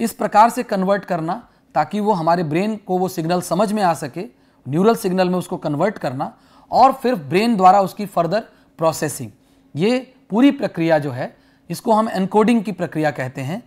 इस प्रकार से कन्वर्ट करना ताकि वो हमारे ब्रेन को वो सिग्नल समझ में आ सके न्यूरल सिग्नल में उसको कन्वर्ट करना और फिर ब्रेन द्वारा उसकी फर्दर प्रोसेसिंग ये पूरी प्रक्रिया जो है, इसको हम एनकोडिंग की प्रक्रिया कहते हैं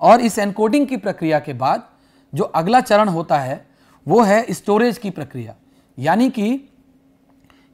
और इस एनकोडिंग की प्रक्रिया के बाद जो अगला चरण होता है, वो है स्टोरेज की प्रक्रिया। यानी कि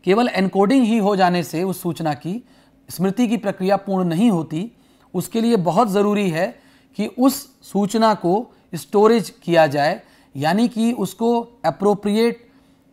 केवल एनकोडिंग ही हो जाने से उस सूचना की, स्मृति की प्रक्रिया पूर्ण नहीं होती, उसके लिए बहुत ज़रूरी है कि उस सूचना को स्टोरेज किया जाए, यानी कि उसको अप्रोप्रिएट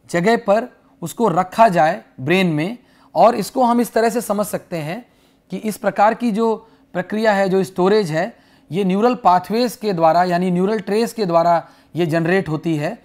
जगह पर उसको रखा जाए ब्रेन में, और इसको हम इस तरह से समझ सकते हैं कि इस प्रकार की जो प्रक्रिया है, जो स्टोरेज है, ये न्यूरल पाथवेज के द्वारा, यानी न्यूरल ट्रेस के द्वारा ये जनरेट होती है,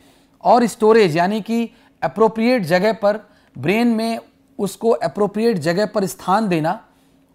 और स्टोरेज यानी कि अप्रोप्रिएट जगह पर ब्रेन में उसको अप्रोप्रिएट जगह पर स्थान देना,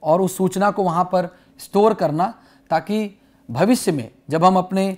और उस सूचना को वहाँ पर स्टोर करना, ताकि भविष्य में, जब हम अपने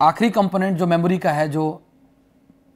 आखिरी कंपोनेंट जो मेमोरी का है, जो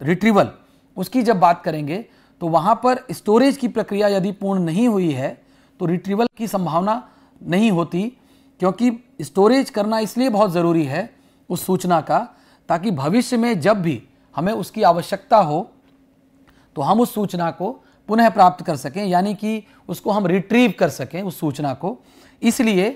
रिट्रीवल उसकी जब बात करेंगे तो वहाँ पर स्टोरेज की प्रक्रिया यदि पूर्ण नहीं हुई है तो रिट्रीवल की संभावना नहीं होती, क्योंकि स्टोरेज करना इसलिए बहुत ज़रूरी है, उस सूचना का, ताकि भविष्य में जब भी हमें उसकी आवश्यकता हो तो हम उस सूचना को पुनः प्राप्त कर सकें, यानी कि उसको हम रिट्रीव कर सकें उस सूचना को। इसलिए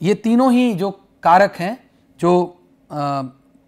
ये तीनों ही जो कारक हैं, जो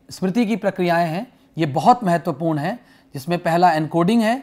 स्मृति की प्रक्रियाएँ हैं, ये बहुत महत्वपूर्ण हैं। जिसमें पहला एनकोडिंग है,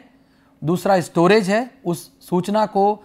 दूसरा स्टोरेज है, उस सूचना को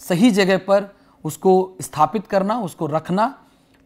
सही जगह पर उसको स्थापित करना, उसको रखना,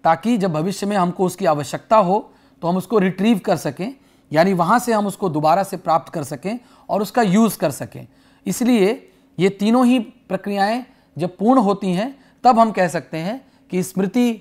ताकि जब भविष्य में हमको उसकी आवश्यकता हो तो हम उसको रिट्रीव कर सकें, यानी वहाँ से हम उसको दोबारा से प्राप्त कर सकें और उसका यूज़ कर सकें। इसलिए ये तीनों ही प्रक्रियाएँ जब पूर्ण होती हैं, तब हम कह सकते हैं कि स्मृति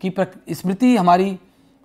की स्मृति हमारी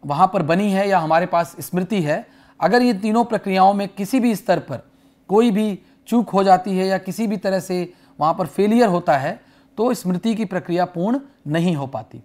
वहाँ पर बनी है या हमारे पास स्मृति है, अगर ये तीनों प्रक्रियाओं में किसी भी स्तर पर कोई भी चूक हो जाती है या किसी भी तरह से वहाँ पर फेलियर होता है तो स्मृति की प्रक्रिया पूर्ण नहीं हो पाती।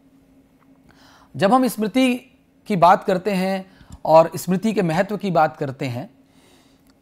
जब हम स्मृति की बात करते हैं और स्मृति के महत्व की बात करते हैं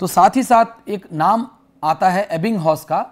तो साथ ही साथ एक नाम आता है एबिंग हॉस का,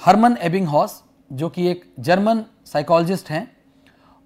हरमन एबिंग हॉस जो कि एक जर्मन साइकोलॉजिस्ट हैं।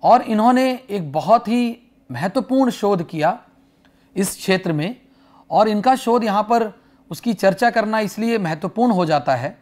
और इन्होंने एक बहुत ही महत्वपूर्ण शोध किया इस क्षेत्र में, और इनका शोध यहाँ पर उसकी चर्चा करना इसलिए महत्वपूर्ण हो जाता है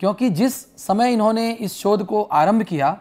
क्योंकि जिस समय इन्होंने इस शोध को आरंभ किया,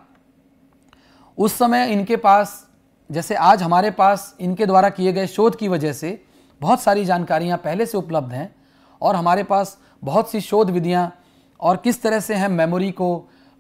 उस समय इनके पास, जैसे आज हमारे पास इनके द्वारा किए गए शोध की वजह से बहुत सारी जानकारियाँ पहले से उपलब्ध हैं और हमारे पास बहुत सी शोध विधियाँ और किस तरह से हम मेमोरी को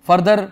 फर्दर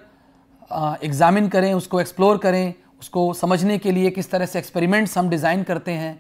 एग्ज़ामिन करें, उसको एक्सप्लोर करें, उसको समझने के लिए किस तरह से एक्सपेरिमेंट्स हम डिज़ाइन करते हैं।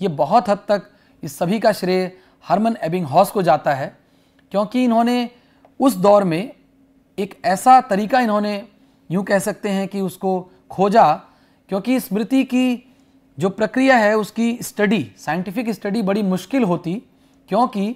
ये बहुत हद तक इस सभी का श्रेय हरमन एबिंग हॉस को जाता है, क्योंकि इन्होंने उस दौर में एक ऐसा तरीका इन्होंने यूँ कह सकते हैं कि उसको खोजा, क्योंकि स्मृति की जो प्रक्रिया है, उसकी स्टडी साइंटिफिक स्टडी बड़ी मुश्किल होती, क्योंकि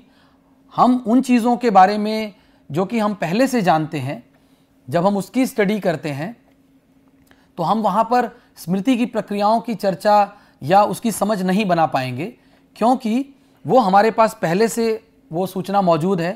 हम उन चीज़ों के बारे में जो कि हम पहले से जानते हैं जब हम उसकी स्टडी करते हैं तो हम वहाँ पर स्मृति की प्रक्रियाओं की चर्चा या उसकी समझ नहीं बना पाएँगे, क्योंकि वो हमारे पास पहले से वो सूचना मौजूद है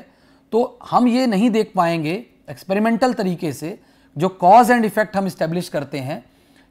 तो हम ये नहीं देख पाएँगे एक्सपेरिमेंटल तरीके से जो कॉज एंड इफ़ेक्ट हम इस्टेब्लिश करते हैं,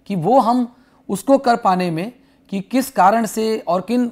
कि वो हम उसको कर पाने में कि किस कारण से और किन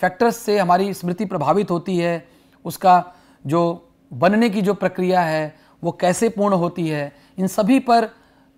फैक्टर्स से हमारी स्मृति प्रभावित होती है, उसका जो बनने की जो प्रक्रिया है वो कैसे पूर्ण होती है, इन सभी पर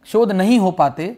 शोध नहीं हो पाते।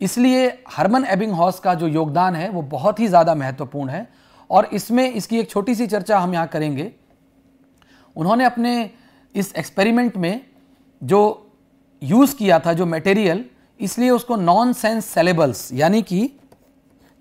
इसलिए हरमन एबिंग हॉस का जो योगदान है, वो बहुत ही ज़्यादा महत्वपूर्ण है। और इसमें इसकी एक छोटी सी चर्चा हम यहाँ करेंगे। उन्होंने अपने इस एक्सपेरिमेंट में जो यूज़ किया था, जो मटेरियल इसलिए उसको नॉन सेंस सेलेबल्स यानी कि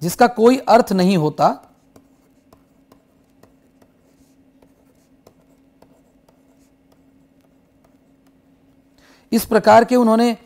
जिसका कोई अर्थ नहीं होता इस प्रकार के उन्होंने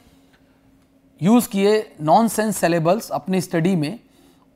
यूज़ किए नॉन सेंस सेलेबल्स अपनी स्टडी में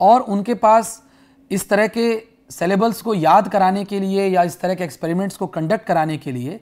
और उनके पास इस तरह के सेलेबल्स को याद कराने के लिए या इस तरह के एक्सपेरिमेंट्स को कंडक्ट कराने के लिए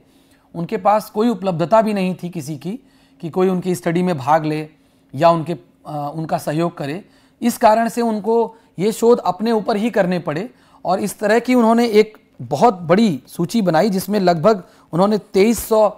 उनके पास कोई उपलब्धता भी नहीं थी किसी की कि कोई उनकी स्टडी में भाग ले या उनके आ, उनका सहयोग करे। इस कारण से उनको ये शोध अपने ऊपर ही करने पड़े और इस तरह की उन्होंने एक बहुत बड़ी सूची बनाई जिसमें लगभग उन्होंने 2300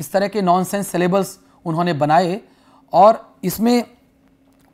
इस तरह के नॉनसेंस सिलेबस उन्होंने बनाए और इसमें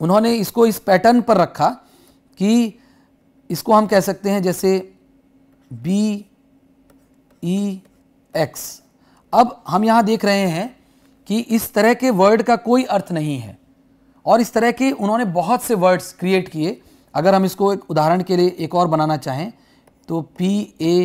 उन्होंने इसको इस पैटर्न पर रखा कि इसको हम कह सकते हैं जैसे बी ई एक्स अब हम यहाँ देख रहे हैं कि इस तरह के वर्ड का कोई अर्थ नहीं है और इस तरह के उन्होंने बहुत से वर्ड्स क्रिएट किए। अगर हम इसको एक उदाहरण के लिए एक और बनाना चाहें तो पी ए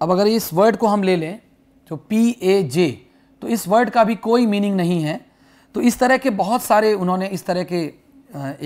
अब अगर इस वर्ड को हम ले लें तो पी ए जे तो इस वर्ड का भी कोई मीनिंग नहीं है। तो इस तरह के बहुत सारे उन्होंने इस तरह के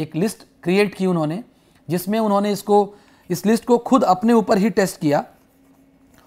एक लिस्ट क्रिएट की उन्होंने, जिसमें उन्होंने इसको, इस लिस्ट को खुद अपने ऊपर ही टेस्ट किया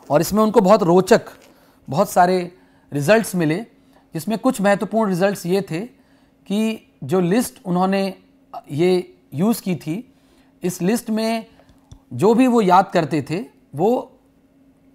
और इसमें उनको बहुत रोचक, बहुत सारे रिजल्ट्स मिले, जिसमें कुछ महत्वपूर्ण रिजल्ट्स ये थे कि जो लिस्ट उन्होंने ये यूज़ की थी, इस लिस्ट में जो भी वो याद करते थे, वो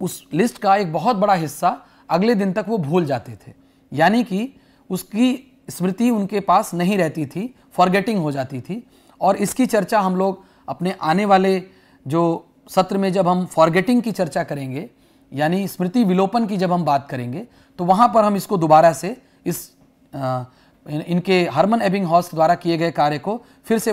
उस लिस्ट का एक बहुत बड़ा हिस्सा अगले दिन तक वो भूल जाते थे। यानी कि उसकी स्मृति उनके पास नहीं रहती थी फॉरगेटिंग हो जाती थी। और इसकी चर्चा हम लोग अपने आने वाले जो सत्र में जब हम फॉरगेटिंग की चर्चा करेंगे यानी स्मृति विलोपन की जब हम बात करेंगे तो वहाँ पर हम इसको दोबारा से इस आ, इनके हरमन एबिंग हॉस द्वारा किए गए कार्य को फिर से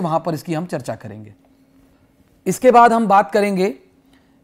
वहाँ पर इसकी हम चर्चा करेंगे। इसके बाद हम बात करेंगे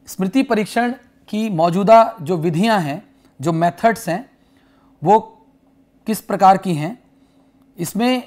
स्मृति परीक्षण की मौजूदा जो विधियाँ हैं, जो मेथड्स हैं, वो किस प्रकार की हैं? इसमें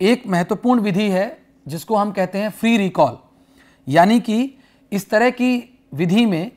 एक महत्वपूर्ण विधि है, जिसको हम कहते हैं फ्री रिकॉल यानी कि इस तरह की विधि में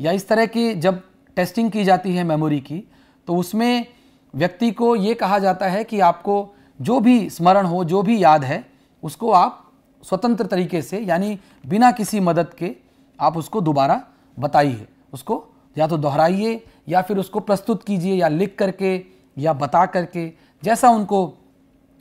या इस तरह की जब टेस्टिंग की जाती है मेमोरी की तो उसमें व्यक्ति को ये कहा जाता है कि आपको जो भी स्मरण हो, जो भी याद है, उसको आप स्वतंत्र तरीके से, यानी बिना किसी मदद के आप उसको दोबारा बताइए। उसको या तो दोहराइए या फिर उसको प्रस्तुत कीजिए या लिख करके या बता करके, जैसा उनको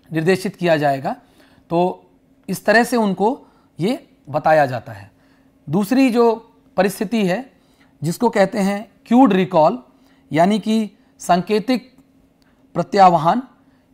निर्देशित किया जाएगा तो इस तरह से उनको ये बताया जाता है। दूसरी जो परिस्थिति है, जिसको कहते हैं क्यूड रिकॉल, यानी कि सांकेतिक प्रत्यावहन,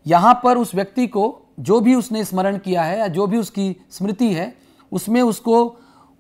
यहाँ पर उस व्यक्ति को जो भी उसने स्मरण किया है या जो भी उसकी स्मृति है, उसमें उसको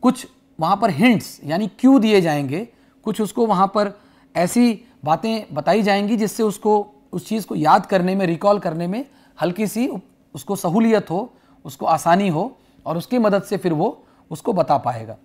कुछ वहाँ पर हिंट्स यानी क्यू दिए जाएँगे कुछ उसको वहाँ पर ऐसी बातें बताई जाएँगी जिससे उसको, उस चीज़ को याद करने में रिकॉल करने में हल्की सी उसको सहूलियत हो, उसको आसानी हो और उसकी मदद से फिर वो उसको बता पाएगा।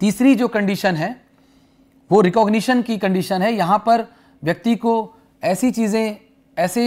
तीसरी जो कंडीशन है, वो रिकॉग्निशन की कंडीशन है। यहाँ पर व्यक्ति को ऐसी चीज़ें, ऐसे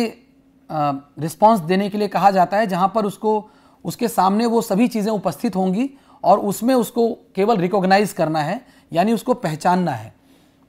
रिस्पांस देने के लिए कहा जाता है जहाँ पर उसको, उसके सामने वो सभी चीज़ें उपस्थित होंगी और उसमें उसको केवल रिकॉग्नाइज करना है। यानी उसको पहचानना है।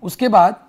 उसके बाद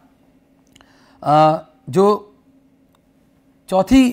जो चौथी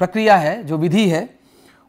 प्रक्रिया है, जो विधि है,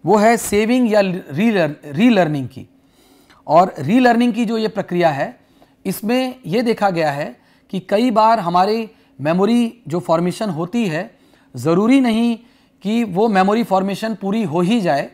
वो है सेविंग या री री लर्निंग की। और रीलर्निंग की जो ये प्रक्रिया है, इसमें यह देखा गया है कि कई बार हमारी मेमोरी जो फॉर्मेशन होती है, ज़रूरी नहीं कि वो मेमोरी फॉर्मेशन पूरी हो ही जाए,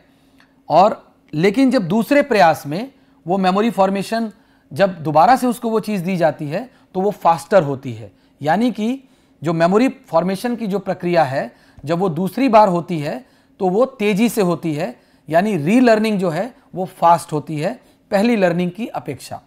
और लेकिन जब दूसरे प्रयास में वो मेमोरी फॉर्मेशन जब दोबारा से उसको वो चीज़ दी जाती है तो वो फास्टर होती है। यानी कि जो मेमोरी फॉर्मेशन की जो प्रक्रिया है, जब वो दूसरी बार होती है तो वो तेज़ी से होती है। यानी रीलर्निंग जो है, वो फास्ट होती है, पहली लर्निंग की अपेक्षा।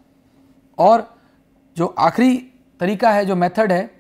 और जो आखिरी तरीका है, जो मेथड है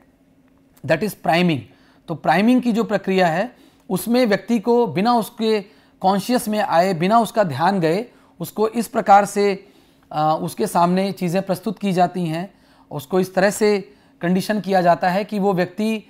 दैट इज़ प्राइमिंग तो प्राइमिंग की जो प्रक्रिया है, उसमें व्यक्ति को बिना उसके कॉन्शियस में आए, बिना उसका ध्यान गए, उसको इस प्रकार से उसके सामने चीज़ें प्रस्तुत की जाती हैं। उसको इस तरह से कंडीशन किया जाता है कि वो व्यक्ति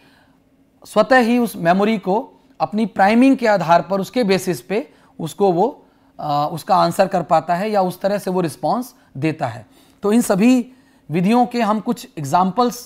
स्वतः ही उस मेमोरी को अपनी प्राइमिंग के आधार पर उसके बेसिस पे उसको वो आ, उसका आंसर कर पाता है या उस तरह से वो रिस्पॉन्स देता है। तो इन सभी विधियों के हम कुछ एग्जाम्पल्स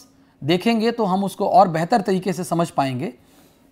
देखेंगे तो हम उसको और बेहतर तरीके से समझ पाएँगे।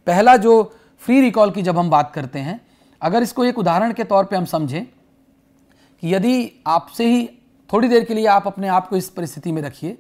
पहला जो फ्री रिकॉल की जब हम बात करते हैं अगर इसको एक उदाहरण के तौर पे हम समझें कि यदि आपसे ही थोड़ी देर के लिए आप अपने आप को इस परिस्थिति में रखिए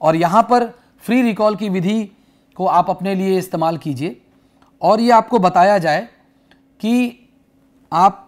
और यहाँ पर फ्री रिकॉल की विधि को आप अपने लिए इस्तेमाल कीजिए और ये आपको बताया जाए कि आप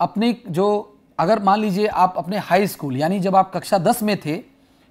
अपने जो, अगर मान लीजिए आप अपने हाई स्कूल यानी जब आप कक्षा दस में थे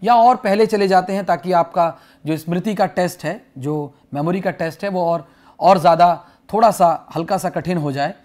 या और पहले चले जाते हैं ताकि आपका जो स्मृति का टेस्ट है, जो मेमोरी का टेस्ट है, वो और और ज़्यादा थोड़ा सा, हल्का सा कठिन हो जाए।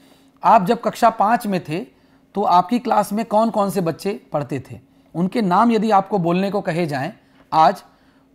आप जब कक्षा पाँच में थे तो आपकी क्लास में कौन कौन से बच्चे पढ़ते थे? उनके नाम यदि आपको बोलने को कहे जाएँ आज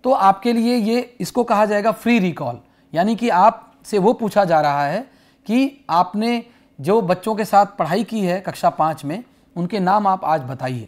तो आपके लिए ये, इसको कहा जाएगा फ्री रिकॉल यानी कि आपसे वो पूछा जा रहा है कि आपने जो बच्चों के साथ पढ़ाई की है कक्षा पाँच में, उनके नाम आप आज बताइए।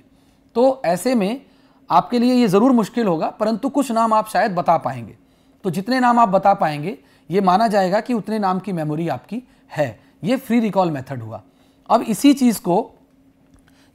तो ऐसे में आपके लिए ये ज़रूर मुश्किल होगा, परंतु कुछ नाम आप शायद बता पाएँगे। तो जितने नाम आप बता पाएँगे, ये माना जाएगा कि उतने नाम की मेमोरी आपकी है। ये फ्री रिकॉल मेथड हुआ। अब इसी चीज़ को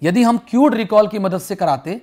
यदि हम क्यूड रिकॉल की मदद से कराते,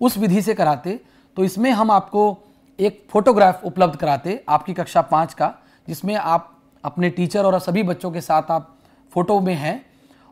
उस विधि से कराते तो इसमें हम आपको एक फोटोग्राफ उपलब्ध कराते, आपकी कक्षा पाँच का, जिसमें आप अपने टीचर और सभी बच्चों के साथ आप फ़ोटो में हैं।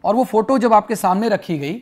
और वो फ़ोटो जब आपके सामने रखी गई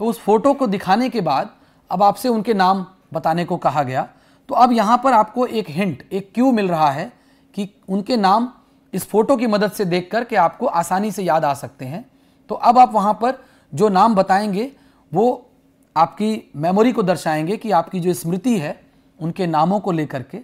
तो उस फ़ोटो को दिखाने के बाद अब आपसे उनके नाम बताने को कहा गया। तो अब यहाँ पर आपको एक हिंट एक क्यू मिल रहा है कि उनके नाम इस फ़ोटो की मदद से देख कर के आपको आसानी से याद आ सकते हैं। तो अब आप वहाँ पर जो नाम बताएँगे, वो आपकी मेमोरी को दर्शाएँगे कि आपकी जो स्मृति है, उनके नामों को लेकर के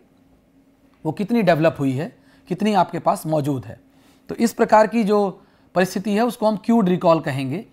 वो कितनी डेवलप हुई है, कितनी आपके पास मौजूद है। तो इस प्रकार की जो परिस्थिति है, उसको हम क्यूड रिकॉल कहेंगे।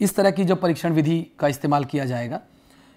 इस तरह की जो परीक्षण विधि का इस्तेमाल किया जाएगा।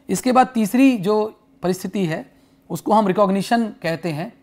इसके बाद तीसरी जो परिस्थिति है, उसको हम रिकॉग्निशन कहते हैं।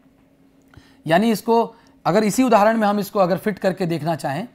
यानी इसको, अगर इसी उदाहरण में हम इसको अगर फिट करके देखना चाहें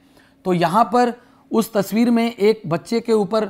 तो यहाँ पर उस तस्वीर में एक बच्चे के ऊपर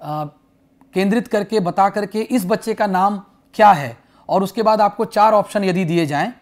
केंद्रित करके, बता करके इस बच्चे का नाम क्या है? और उसके बाद आपको चार ऑप्शन यदि दिए जाएँ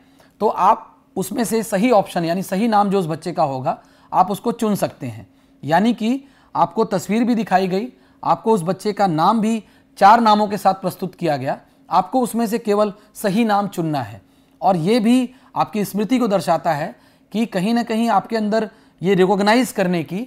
तो आप उसमें से सही ऑप्शन, यानी सही नाम जो उस बच्चे का होगा, आप उसको चुन सकते हैं। यानी कि आपको तस्वीर भी दिखाई गई, आपको उस बच्चे का नाम भी चार नामों के साथ प्रस्तुत किया गया, आपको उसमें से केवल सही नाम चुनना है। और ये भी आपकी स्मृति को दर्शाता है कि कहीं ना कहीं आपके अंदर ये रिकॉग्नाइज करने की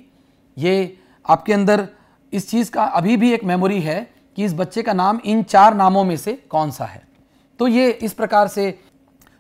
ये आपके अंदर इस चीज़ का अभी भी एक मेमोरी है कि इस बच्चे का नाम इन चार नामों में से कौन सा है। तो ये इस प्रकार से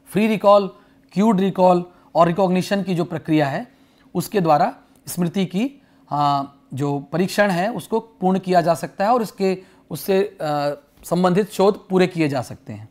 फ्री रिकॉल क्यूड रिकॉल और रिकॉग्निशन की जो प्रक्रिया है, उसके द्वारा स्मृति की जो परीक्षण है, उसको पूर्ण किया जा सकता है और इसके, उससे संबंधित शोध पूरे किए जा सकते हैं।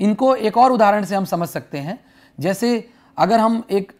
इनको एक और उदाहरण से हम समझ सकते हैं। जैसे अगर हम एक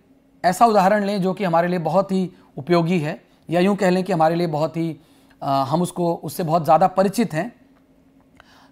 ऐसा उदाहरण लें जो कि हमारे लिए बहुत ही उपयोगी है या यूँ कह लें कि हमारे लिए बहुत ही आ, हम उसको उससे बहुत ज़्यादा परिचित हैं।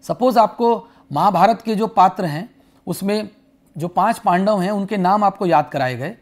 सपोज़ आपको महाभारत के जो पात्र हैं उसमें जो पाँच पांडव हैं उनके नाम आपको याद कराए गए।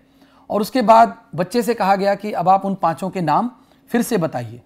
और उसके बाद बच्चे से कहा गया कि अब आप उन पाँचों के नाम फिर से बताइए।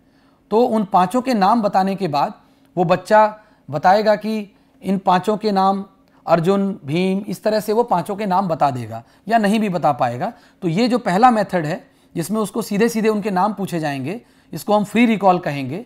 तो उन पाँचों के नाम बताने के बाद वो बच्चा बताएगा कि इन पाँचों के नाम अर्जुन भीम इस तरह से वो पाँचों के नाम बता देगा या नहीं भी बता पाएगा। तो ये जो पहला मेथड है जिसमें उसको सीधे सीधे उनके नाम पूछे जाएँगे, इसको हम फ्री रिकॉल कहेंगे।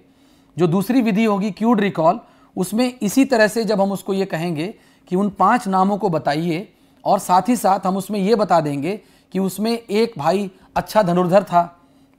जो दूसरी विधि होगी क्यूड रिकॉल उसमें इसी तरह से जब हम उसको ये कहेंगे कि उन पाँच नामों को बताइए और साथ ही साथ हम उसमें ये बता देंगे कि उसमें एक भाई अच्छा धनुर्धर था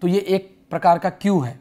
तो ये एक प्रकार का क्यू है।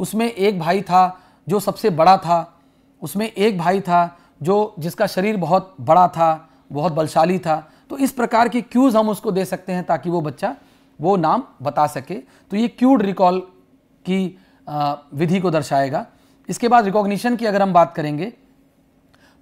उसमें एक भाई था जो सबसे बड़ा था, उसमें एक भाई था जो जिसका शरीर बहुत बड़ा था, बहुत बलशाली था तो इस प्रकार की क्यूज हम उसको दे सकते हैं ताकि वो बच्चा वो नाम बता सके। तो ये क्यूड रिकॉल की विधि को दर्शाएगा। इसके बाद रिकॉग्निशन की अगर हम बात करेंगे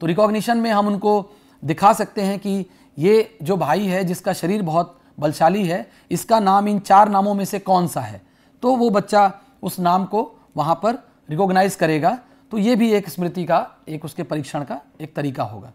तो रिकॉग्निशन में हम उनको दिखा सकते हैं कि ये जो भाई है, जिसका शरीर बहुत बलशाली है, इसका नाम इन चार नामों में से कौन सा है? तो वो बच्चा उस नाम को वहाँ पर रिकॉग्नाइज करेगा। तो ये भी एक स्मृति का, एक उसके परीक्षण का एक तरीका होगा।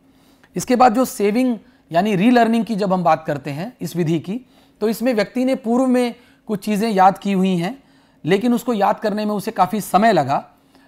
इसके बाद जो सेविंग यानी रीलर्निंग की जब हम बात करते हैं, इस विधि की तो इसमें व्यक्ति ने पूर्व में कुछ चीज़ें याद की हुई हैं, लेकिन उसको याद करने में उसे काफ़ी समय लगा।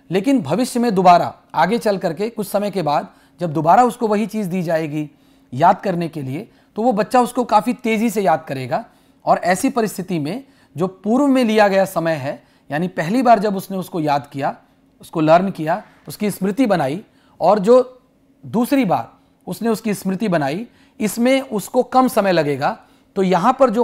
लेकिन भविष्य में दोबारा, आगे चल करके कुछ समय के बाद जब दोबारा उसको वही चीज़ दी जाएगी याद करने के लिए तो वो बच्चा उसको काफ़ी तेज़ी से याद करेगा। और ऐसी परिस्थिति में जो पूर्व में लिया गया समय है, यानी पहली बार जब उसने उसको याद किया, उसको लर्न किया, उसकी स्मृति बनाई, और जो दूसरी बार उसने उसकी स्मृति बनाई, इसमें उसको कम समय लगेगा। तो यहाँ पर जो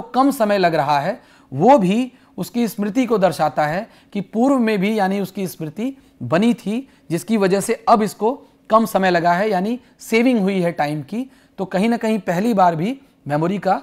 कम समय लग रहा है, वो भी उसकी स्मृति को दर्शाता है कि पूर्व में भी यानी उसकी स्मृति बनी थी, जिसकी वजह से अब इसको कम समय लगा है, यानी सेविंग हुई है टाइम की। तो कहीं ना कहीं पहली बार भी मेमोरी का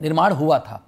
निर्माण हुआ था।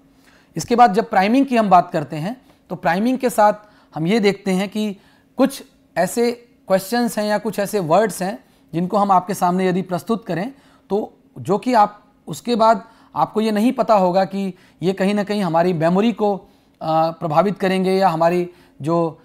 इसके बाद जब प्राइमिंग की हम बात करते हैं तो प्राइमिंग के साथ हम ये देखते हैं कि कुछ ऐसे क्वेश्चंस हैं या कुछ ऐसे वर्ड्स हैं, जिनको हम आपके सामने यदि प्रस्तुत करें तो जो कि आप उसके बाद आपको ये नहीं पता होगा कि ये कहीं ना कहीं हमारी मेमोरी को प्रभावित करेंगे या हमारी जो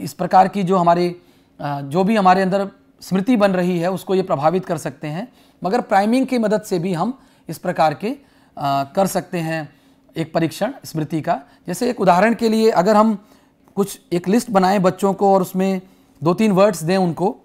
इस प्रकार की जो हमारी जो भी हमारे अंदर स्मृति बन रही है, उसको ये प्रभावित कर सकते हैं। मगर प्राइमिंग की मदद से भी हम इस प्रकार के कर सकते हैं एक परीक्षण स्मृति का। जैसे एक उदाहरण के लिए अगर हम कुछ एक लिस्ट बनाएँ बच्चों को और उसमें दो तीन वर्ड्स दें उनको।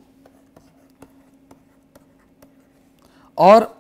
और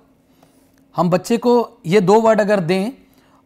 हम बच्चे को ये दो वर्ड अगर दें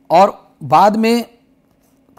और बाद में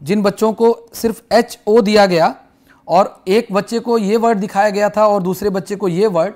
जिन बच्चों को सिर्फ़ एच ओ दिया गया और एक बच्चे को ये वर्ड दिखाया गया था और दूसरे बच्चे को ये वर्ड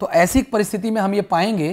तो ऐसी परिस्थिति में हम ये पाएँगे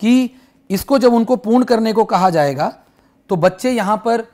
कि इसको जब उनको पूर्ण करने को कहा जाएगा तो बच्चे यहाँ पर,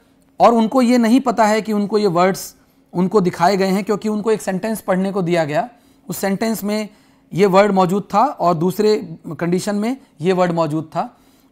और उनको ये नहीं पता है कि उनको ये वर्ड्स उनको दिखाए गए हैं, क्योंकि उनको एक सेंटेंस पढ़ने को दिया गया। उस सेंटेंस में ये वर्ड मौजूद था और दूसरे कंडीशन में ये वर्ड मौजूद था।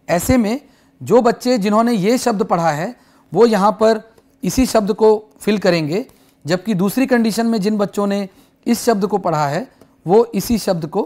ऐसे में जो बच्चे जिन्होंने ये शब्द पढ़ा है, वो यहाँ पर इसी शब्द को फिल करेंगे, जबकि दूसरी कंडीशन में जिन बच्चों ने इस शब्द को पढ़ा है, वो इसी शब्द को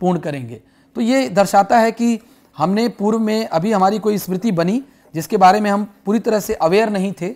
पूर्ण करेंगे। तो ये दर्शाता है कि हमने पूर्व में अभी हमारी कोई स्मृति बनी, जिसके बारे में हम पूरी तरह से अवेयर नहीं थे,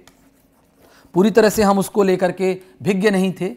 पूरी तरह से हम उसको लेकर के भिज्ञ नहीं थे,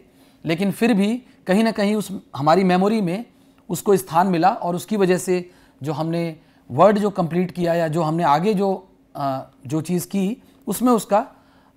लेकिन फिर भी कहीं ना कहीं उस हमारी मेमोरी में उसको स्थान मिला और उसकी वजह से जो हमने वर्ड जो कंप्लीट किया या जो हमने आगे जो जो चीज़ की, उसमें उसका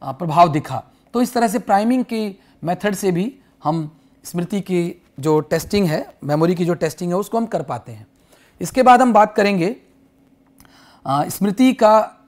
प्रभाव दिखा। तो इस तरह से प्राइमिंग के मेथड से भी हम स्मृति की जो टेस्टिंग है मेमोरी की जो टेस्टिंग है, उसको हम कर पाते हैं। इसके बाद हम बात करेंगे स्मृति का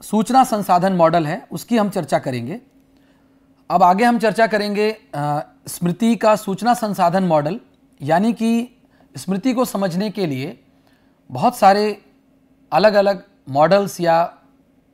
सूचना संसाधन मॉडल है, उसकी हम चर्चा करेंगे। अब आगे हम चर्चा करेंगे स्मृति का सूचना संसाधन मॉडल यानी कि स्मृति को समझने के लिए बहुत सारे अलग अलग मॉडल्स या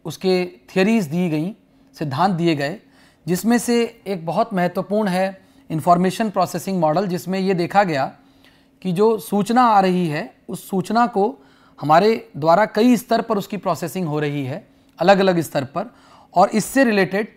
उसके थियरीज दी गई, सिद्धांत दिए गए, जिसमें से एक बहुत महत्वपूर्ण है इंफॉर्मेशन प्रोसेसिंग मॉडल जिसमें ये देखा गया कि जो सूचना आ रही है, उस सूचना को हमारे द्वारा कई स्तर पर उसकी प्रोसेसिंग हो रही है अलग अलग स्तर पर, और इससे रिलेटेड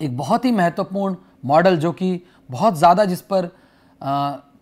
एक बहुत ही महत्वपूर्ण मॉडल जो कि बहुत ज़्यादा जिस पर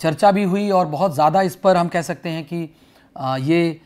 चर्चा भी हुई और बहुत ज़्यादा इस पर हम कह सकते हैं कि ये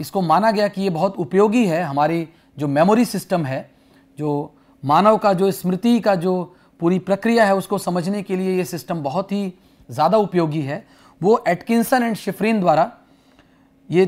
इसको माना गया कि ये बहुत उपयोगी है, हमारी जो मेमोरी सिस्टम है, जो मानव का, जो स्मृति का जो पूरी प्रक्रिया है, उसको समझने के लिए ये सिस्टम बहुत ही ज़्यादा उपयोगी है। वो एटकिंसन एंड शिफरीन द्वारा ये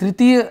तृतीय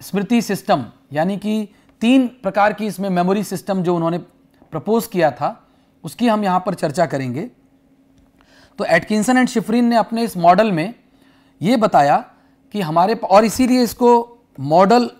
स्मृति सिस्टम यानी कि तीन प्रकार की इसमें मेमोरी सिस्टम जो उन्होंने प्रपोज किया था, उसकी हम यहाँ पर चर्चा करेंगे। तो एटकिंसन एंड शिफरीन ने अपने इस मॉडल में ये बताया कि हमारे और इसीलिए इसको मॉडल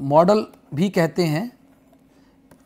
मॉडल भी कहते हैं,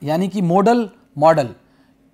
यानी कि मॉडल मॉडल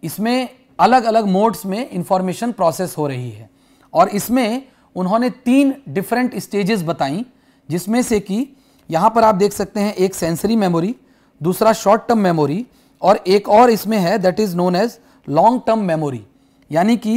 इसमें अलग अलग मोड्स में इंफॉर्मेशन प्रोसेस हो रही है। और इसमें उन्होंने तीन डिफरेंट स्टेजेस बताई, जिसमें से कि यहाँ पर आप देख सकते हैं एक सेंसरी मेमोरी दूसरा शॉर्ट टर्म मेमोरी और एक और इसमें है that is known as long term memory यानी कि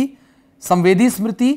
संवेदी स्मृति,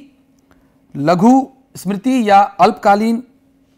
लघु स्मृति या अल्पकालीन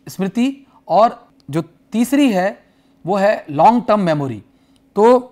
स्मृति और जो तीसरी है, वो है लॉन्ग टर्म मेमोरी तो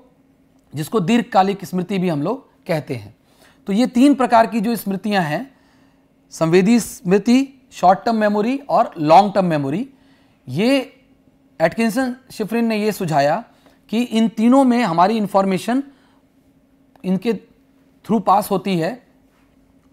जिसको दीर्घकालिक स्मृति भी हम लोग कहते हैं। तो ये तीन प्रकार की जो स्मृतियाँ हैं, संवेदी स्मृति शॉर्ट टर्म मेमोरी और लॉन्ग टर्म मेमोरी ये एटकिंसन शिफ्रिन ने ये सुझाया कि इन तीनों में हमारी इंफॉर्मेशन इनके थ्रू पास होती है।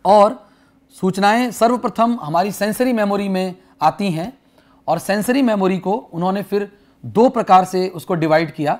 और सूचनाएँ सर्वप्रथम हमारी सेंसरी मेमोरी में आती हैं और सेंसरी मेमोरी को उन्होंने फिर दो प्रकार से उसको डिवाइड किया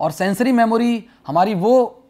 और सेंसरी मेमोरी हमारी वो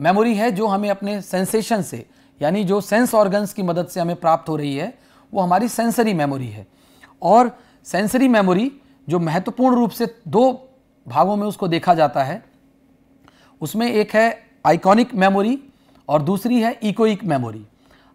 मेमोरी है जो हमें अपने सेंसेशन से, यानी जो सेंस ऑर्गन्स की मदद से हमें प्राप्त हो रही है, वो हमारी सेंसरी मेमोरी है। और सेंसरी मेमोरी जो महत्वपूर्ण रूप से दो भागों में उसको देखा जाता है, उसमें एक है आइकॉनिक मेमोरी और दूसरी है इकोइक मेमोरी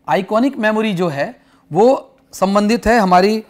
आइकॉनिक मेमोरी जो है, वो संबंधित है हमारी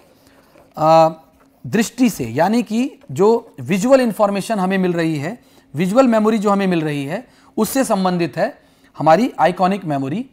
दृष्टि से। यानी कि जो विजुअल इन्फॉर्मेशन हमें मिल रही है विजुअल मेमोरी जो हमें मिल रही है, उससे संबंधित है हमारी आइकॉनिक मेमोरी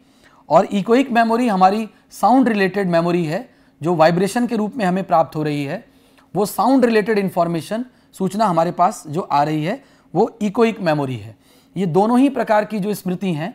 और इकोइक मेमोरी हमारी साउंड रिलेटेड मेमोरी है, जो वाइब्रेशन के रूप में हमें प्राप्त हो रही है। वो साउंड रिलेटेड इन्फॉर्मेशन सूचना हमारे पास जो आ रही है, वो इकोइक मेमोरी है। ये दोनों ही प्रकार की जो स्मृति हैं,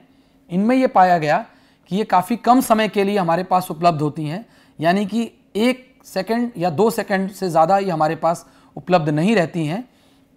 इनमें ये पाया गया कि ये काफ़ी कम समय के लिए हमारे पास उपलब्ध होती हैं, यानी कि एक सेकंड या दो सेकंड से ज़्यादा ये हमारे पास उपलब्ध नहीं रहती हैं।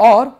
और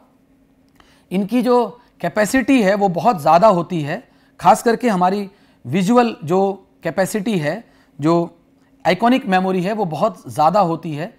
इनकी जो कैपेसिटी है, वो बहुत ज़्यादा होती है, खास करके हमारी विजुअल जो कैपेसिटी है, जो आइकॉनिक मेमोरी है, वो बहुत ज़्यादा होती है।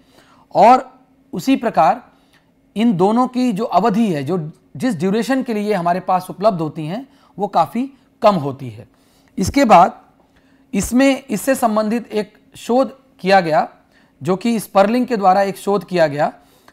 और उसी प्रकार इन दोनों की जो अवधि है, जो जिस ड्यूरेशन के लिए हमारे पास उपलब्ध होती हैं, वो काफ़ी कम होती है। इसके बाद इसमें इससे संबंधित एक शोध किया गया, जो कि स्पर्लिंग के द्वारा एक शोध किया गया,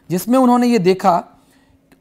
जिसमें उन्होंने ये देखा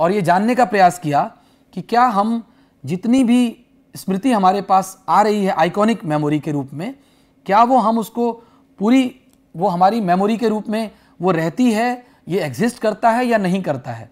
और ये जानने का प्रयास किया कि क्या हम जितनी भी स्मृति हमारे पास आ रही है आइकॉनिक मेमोरी के रूप में, क्या वो हम उसको पूरी, वो हमारी मेमोरी के रूप में वो रहती है, ये एग्जिस्ट करता है या नहीं करता है।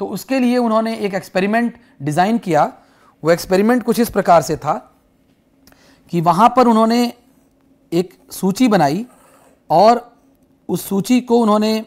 तो उसके लिए उन्होंने एक एक्सपेरिमेंट डिज़ाइन किया। वो एक्सपेरिमेंट कुछ इस प्रकार से था कि वहाँ पर उन्होंने एक सूची बनाई और उस सूची को उन्होंने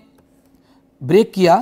ब्रेक किया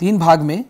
तीन भाग में।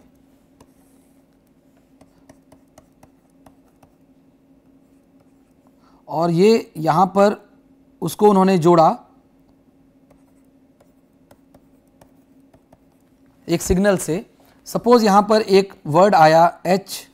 और ये यहाँ पर उसको उन्होंने जोड़ा। एक सिग्नल से। सपोज़ यहाँ पर एक वर्ड आया एच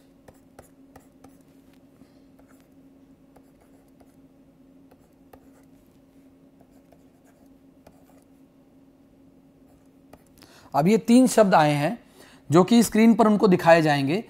अब ये तीन शब्द आए हैं जो कि स्क्रीन पर उनको दिखाए जाएँगे।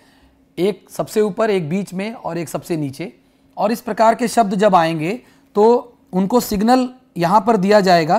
एक सबसे ऊपर, एक बीच में और एक सबसे नीचे। और इस प्रकार के शब्द जब आएँगे तो उनको सिग्नल यहाँ पर दिया जाएगा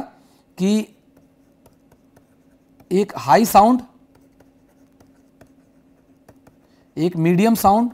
कि एक हाई साउंड, एक मीडियम साउंड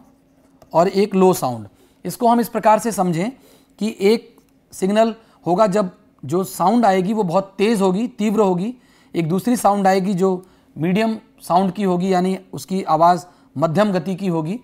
और एक लो साउंड। इसको हम इस प्रकार से समझें कि एक सिग्नल होगा जब जो साउंड आएगी वो बहुत तेज़ होगी, तीव्र होगी। एक दूसरी साउंड आएगी जो मीडियम साउंड की होगी, यानी उसकी आवाज़ मध्यम गति की होगी,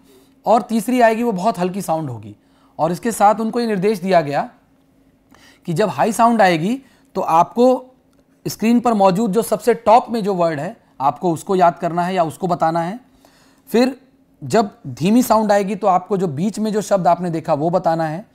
और तीसरी आएगी, वो बहुत हल्की साउंड होगी। और इसके साथ उनको ये निर्देश दिया गया कि जब हाई साउंड आएगी तो आपको स्क्रीन पर मौजूद जो सबसे टॉप में जो वर्ड है, आपको उसको याद करना है या उसको बताना है। फिर जब धीमी साउंड आएगी तो आपको जो बीच में जो शब्द आपने देखा, वो बताना है।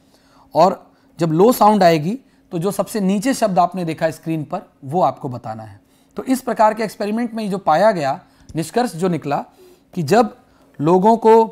और जब लो साउंड आएगी तो जो सबसे नीचे शब्द आपने देखा स्क्रीन पर, वो आपको बताना है। तो इस प्रकार के एक्सपेरिमेंट में जो पाया गया, निष्कर्ष जो निकला कि जब लोगों को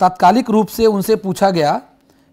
तात्कालिक रूप से उनसे पूछा गया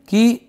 कि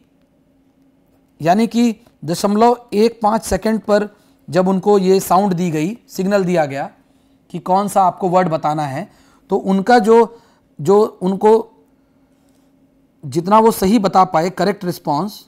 यानी कि दशमलव एक पाँच सेकेंड पर जब उनको ये साउंड दी गई, सिग्नल दिया गया कि कौन सा आपको वर्ड बताना है तो उनका जो जो उनको जितना वो सही बता पाए, करेक्ट रिस्पॉन्स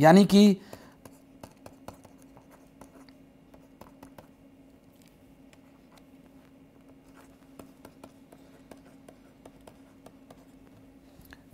यानी कि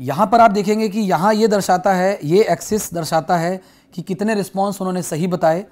यहाँ पर आप देखेंगे कि यहाँ ये दर्शाता है, ये एक्सिस दर्शाता है कि कितने रिस्पॉन्स उन्होंने सही बताए।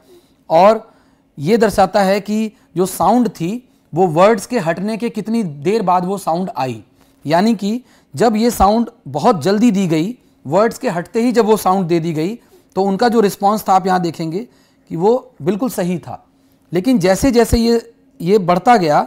और ये दर्शाता है कि जो साउंड थी, वो वर्ड्स के हटने के कितनी देर बाद वो साउंड आई। यानी कि जब ये साउंड बहुत जल्दी दी गई वर्ड्स के हटते ही जब वो साउंड दे दी गई तो उनका जो रिस्पॉन्स था, आप यहाँ देखेंगे कि वो बिल्कुल सही था। लेकिन जैसे जैसे ये ये बढ़ता गया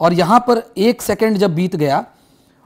और यहाँ पर एक सेकेंड जब बीत गया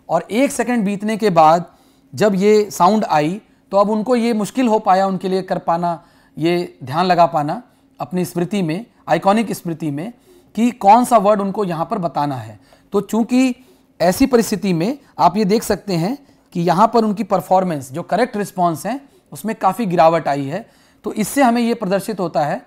और एक सेकेंड बीतने के बाद जब ये साउंड आई तो अब उनको ये मुश्किल हो पाया उनके लिए कर पाना, ये ध्यान लगा पाना अपनी स्मृति में, आइकॉनिक स्मृति में, कि कौन सा वर्ड उनको यहाँ पर बताना है। तो चूँकि ऐसी परिस्थिति में आप ये देख सकते हैं कि यहाँ पर उनकी परफॉर्मेंस, जो करेक्ट रिस्पॉन्स है उसमें काफ़ी गिरावट आई है। तो इससे हमें ये प्रदर्शित होता है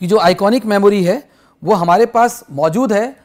कि जो आइकॉनिक मेमोरी है, वो हमारे पास मौजूद है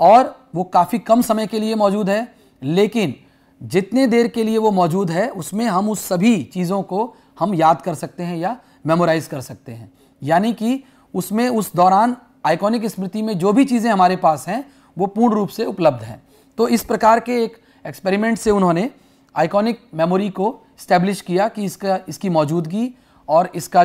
और वो काफ़ी कम समय के लिए मौजूद है, लेकिन जितने देर के लिए वो मौजूद है, उसमें हम उस सभी चीज़ों को हम याद कर सकते हैं या मेमोराइज कर सकते हैं। यानी कि उसमें उस दौरान आइकॉनिक स्मृति में जो भी चीज़ें हमारे पास हैं, वो पूर्ण रूप से उपलब्ध हैं। तो इस प्रकार के एक एक्सपेरिमेंट से उन्होंने आइकॉनिक मेमोरी को स्टैब्लिश किया कि इसका, इसकी मौजूदगी और इसका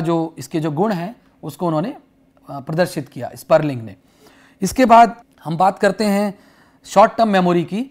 जो, इसके जो गुण हैं, उसको उन्होंने प्रदर्शित किया स्पर्लिंग ने। इसके बाद हम बात करते हैं शॉर्ट टर्म मेमोरी की।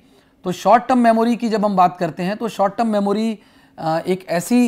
तो शॉर्ट टर्म मेमोरी की जब हम बात करते हैं तो शॉर्ट टर्म मेमोरी एक ऐसी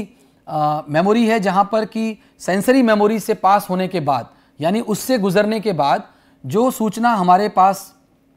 मेमोरी है जहाँ पर कि सेंसरी मेमोरी से पास होने के बाद, यानी उससे गुजरने के बाद, जो सूचना हमारे पास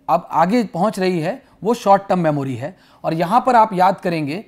अब आगे पहुँच रही है, वो शॉर्ट टर्म मेमोरी है। और यहाँ पर आप याद करेंगे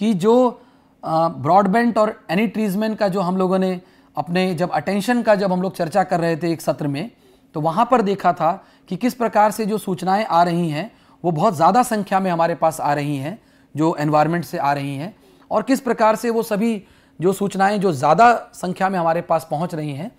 कि जो ब्रॉडबैंड और एनी ट्रीजमेंट का जो हम लोगों ने अपने जब अटेंशन का जब हम लोग चर्चा कर रहे थे एक सत्र में तो वहाँ पर देखा था कि किस प्रकार से जो सूचनाएँ आ रही हैं वो बहुत ज़्यादा संख्या में हमारे पास आ रही हैं जो एनवायरनमेंट से आ रही हैं और किस प्रकार से वो सभी जो सूचनाएँ जो ज़्यादा संख्या में हमारे पास पहुँच रही हैं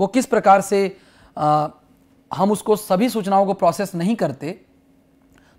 वो किस प्रकार से आ, हम उसको सभी सूचनाओं को प्रोसेस नहीं करते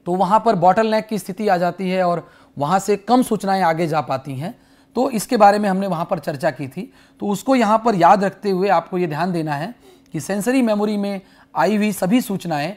तो वहाँ पर बॉटल की स्थिति आ जाती है और वहाँ से कम सूचनाएँ आगे जा पाती हैं। तो इसके बारे में हमने वहाँ पर चर्चा की थी। तो उसको यहाँ पर याद रखते हुए आपको ये ध्यान देना है कि सेंसरी मेमोरी में आई हुई सभी सूचनाएँ,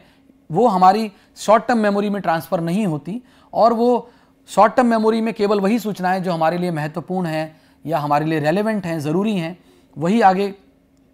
वो हमारी शॉर्ट टर्म मेमोरी में ट्रांसफ़र नहीं होती और वो शॉर्ट टर्म मेमोरी में केवल वही सूचनाएँ जो हमारे लिए महत्वपूर्ण हैं या हमारे लिए रेलेवेंट हैं, ज़रूरी हैं, वही आगे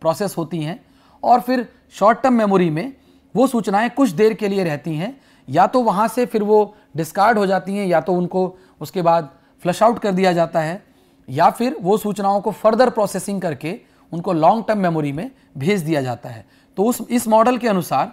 प्रोसेस होती हैं। और फिर शॉर्ट टर्म मेमोरी में वो सूचनाएँ कुछ देर के लिए रहती हैं, या तो वहाँ से फिर वो डिस्कार्ड हो जाती हैं, या तो उनको उसके बाद फ्लश आउट कर दिया जाता है। या फिर वो सूचनाओं को फर्दर प्रोसेसिंग करके उनको लॉन्ग टर्म मेमोरी में भेज दिया जाता है। तो उस, इस मॉडल के अनुसार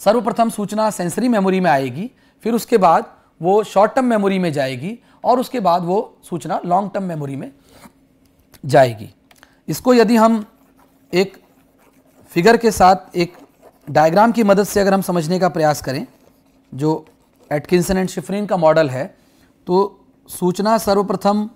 सर्वप्रथम सूचना सेंसरी मेमोरी में आएगी, फिर उसके बाद वो शॉर्ट टर्म मेमोरी में जाएगी और उसके बाद वो सूचना लॉन्ग टर्म मेमोरी में जाएगी। इसको यदि हम एक फिगर के साथ एक डायग्राम की मदद से अगर हम समझने का प्रयास करें, जो एटकिंसन एंड शिफरिन का मॉडल है तो सूचना सर्वप्रथम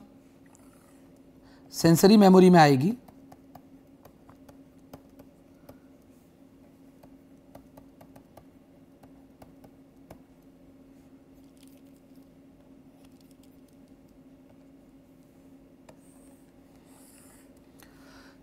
सेंसरी मेमोरी में आएगी।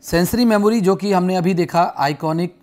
सेंसरी मेमोरी जो कि हमने अभी देखा, आइकॉनिक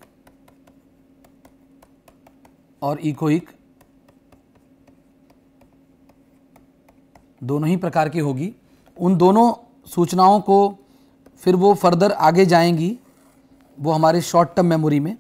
और इकोइक, दोनों ही प्रकार की होगी। उन दोनों सूचनाओं को फिर वो फर्दर आगे जाएँगी, वो हमारे शॉर्ट टर्म मेमोरी में।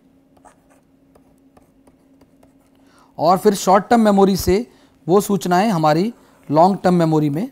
और फिर शॉर्ट टर्म मेमोरी से वो सूचनाएँ हमारी लॉन्ग टर्म मेमोरी में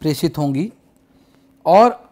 प्रेषित होंगी। और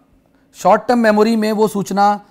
शॉर्ट टर्म मेमोरी में वो सूचना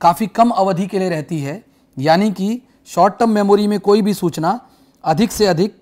काफ़ी कम अवधि के लिए रहती है, यानी कि शॉर्ट टर्म मेमोरी में कोई भी सूचना अधिक से अधिक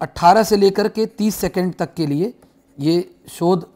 18 से लेकर के 30 सेकंड तक के लिए ये शोध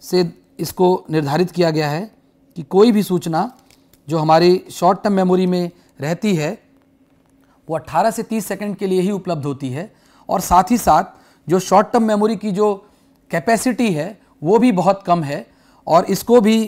से इसको निर्धारित किया गया है कि कोई भी सूचना जो हमारी शॉर्ट टर्म मेमोरी में रहती है, वो 18 से 30 सेकंड के लिए ही उपलब्ध होती है और साथ ही साथ जो शॉर्ट टर्म मेमोरी की जो कैपेसिटी है, वो भी बहुत कम है और इसको भी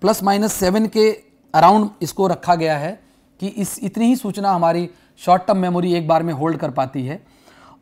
प्लस माइनस सेवन के अराउंड इसको रखा गया है कि इस, इतनी ही सूचना हमारी शॉर्ट टर्म मेमोरी एक बार में होल्ड कर पाती है।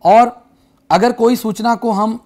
और अगर कोई सूचना को हम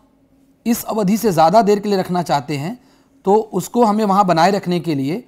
इस अवधि से ज़्यादा देर के लिए रखना चाहते हैं तो उसको हमें वहाँ बनाए रखने के लिए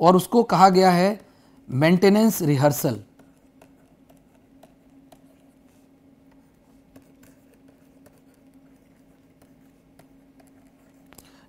और उसको कहा गया है मेंटेनेंस रिहर्सल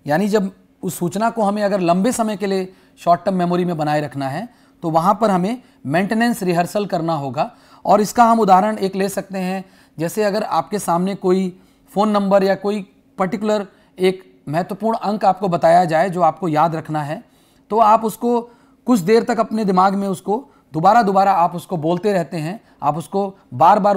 यानी जब उस सूचना को हमें अगर लंबे समय के लिए शॉर्ट टर्म मेमोरी में बनाए रखना है तो वहाँ पर हमें मेंटेनेंस रिहर्सल करना होगा। और इसका हम उदाहरण एक ले सकते हैं, जैसे अगर आपके सामने कोई फ़ोन नंबर या कोई पर्टिकुलर एक महत्वपूर्ण अंक आपको बताया जाए जो आपको याद रखना है तो आप उसको कुछ देर तक अपने दिमाग में उसको दोबारा दोबारा आप उसको बोलते रहते हैं आप उसको बार बार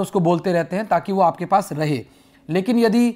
उसको बोलते रहते हैं ताकि वो आपके पास रहे। लेकिन यदि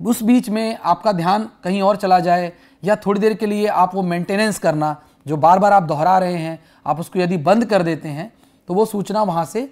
उस बीच में आपका ध्यान कहीं और चला जाए या थोड़ी देर के लिए आप वो मेंटेनेंस करना जो बार बार आप दोहरा रहे हैं आप उसको यदि बंद कर देते हैं तो वो सूचना वहाँ से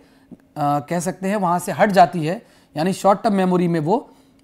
आ, कह सकते हैं वहाँ से हट जाती है यानी शॉर्ट टर्म मेमोरी में वो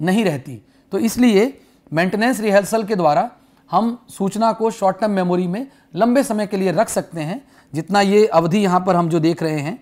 नहीं रहती। तो इसलिए मेंटेनेंस रिहर्सल के द्वारा हम सूचना को शॉर्ट टर्म मेमोरी में लंबे समय के लिए रख सकते हैं, जितना ये अवधि यहाँ पर हम जो देख रहे हैं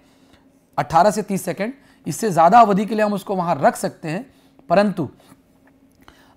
18 से 30 सेकंड इससे ज़्यादा अवधि के लिए हम उसको वहाँ रख सकते हैं। परंतु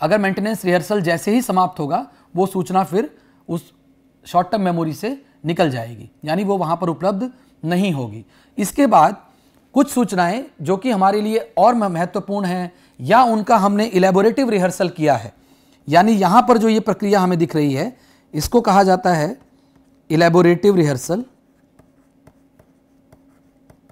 अगर मेंटेनेंस रिहर्सल जैसे ही समाप्त होगा, वो सूचना फिर उस शॉर्ट टर्म मेमोरी से निकल जाएगी, यानी वो वहाँ पर उपलब्ध नहीं होगी। इसके बाद कुछ सूचनाएँ जो कि हमारे लिए और महत्वपूर्ण हैं या उनका हमने इलेबोरेटिव रिहर्सल किया है। यानी यहाँ पर जो ये प्रक्रिया हमें दिख रही है, इसको कहा जाता है इलेबोरेटिव रिहर्सल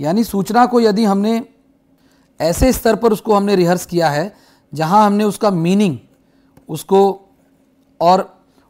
यानी सूचना को यदि हमने ऐसे स्तर पर उसको हमने रिहर्स किया है, जहाँ हमने उसका मीनिंग उसको और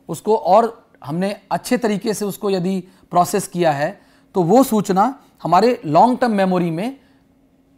उसको और हमने अच्छे तरीके से उसको यदि प्रोसेस किया है तो वो सूचना हमारे लॉन्ग टर्म मेमोरी में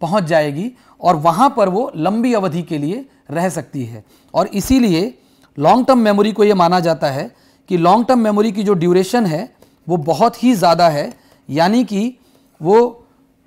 पहुँच जाएगी और वहाँ पर वो लंबी अवधि के लिए रह सकती है। और इसीलिए लॉन्ग टर्म मेमोरी को ये माना जाता है कि लॉन्ग टर्म मेमोरी की जो ड्यूरेशन है, वो बहुत ही ज़्यादा है। यानी कि वो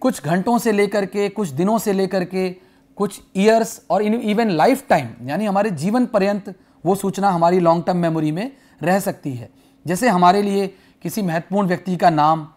कुछ घंटों से लेकर के, कुछ दिनों से लेकर के, कुछ ईयर्स और इवन लाइफ टाइम यानी हमारे जीवन पर्यंत वो सूचना हमारी लॉन्ग टर्म मेमोरी में रह सकती है। जैसे हमारे लिए किसी महत्वपूर्ण व्यक्ति का नाम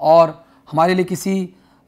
और हमारे लिए किसी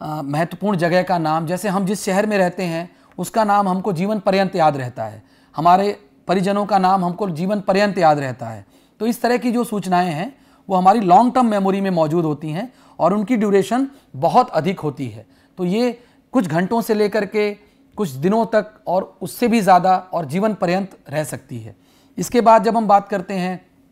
महत्वपूर्ण जगह का नाम, जैसे हम जिस शहर में रहते हैं, उसका नाम हमको जीवन पर्यंत याद रहता है। हमारे परिजनों का नाम हमको जीवन पर्यंत याद रहता है। तो इस तरह की जो सूचनाएँ हैं, वो हमारी लॉन्ग टर्म मेमोरी में मौजूद होती हैं और उनकी ड्यूरेशन बहुत अधिक होती है। तो ये कुछ घंटों से लेकर के कुछ दिनों तक और उससे भी ज़्यादा और जीवन पर्यंत रह सकती है। इसके बाद जब हम बात करते हैं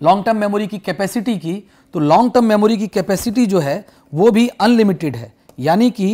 लॉन्ग टर्म मेमोरी की कैपेसिटी की तो लॉन्ग टर्म मेमोरी की कैपेसिटी जो है, वो भी अनलिमिटेड है। यानी कि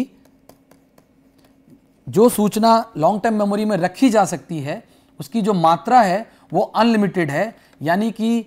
जो सूचना लॉन्ग टर्म मेमोरी में रखी जा सकती है, उसकी जो मात्रा है, वो अनलिमिटेड है। यानी कि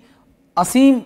असीम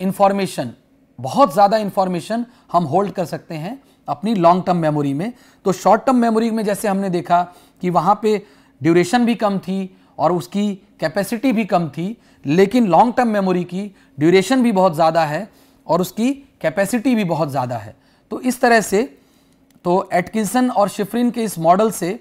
इंफॉर्मेशन बहुत ज़्यादा इंफॉर्मेशन हम होल्ड कर सकते हैं अपनी लॉन्ग टर्म मेमोरी में। तो शॉर्ट टर्म मेमोरी में जैसे हमने देखा कि वहाँ पे ड्यूरेशन भी कम थी और उसकी कैपेसिटी भी कम थी, लेकिन लॉन्ग टर्म मेमोरी की ड्यूरेशन भी बहुत ज़्यादा है। और उसकी कैपेसिटी भी बहुत ज़्यादा है। तो इस तरह से तो एटकिंसन और शिफ्रिन के इस मॉडल से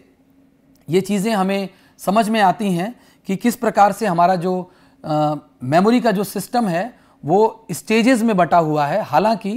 ये चीज़ें हमें समझ में आती हैं कि किस प्रकार से हमारा जो मेमोरी का जो सिस्टम है, वो स्टेजेस में बटा हुआ है। हालाँकि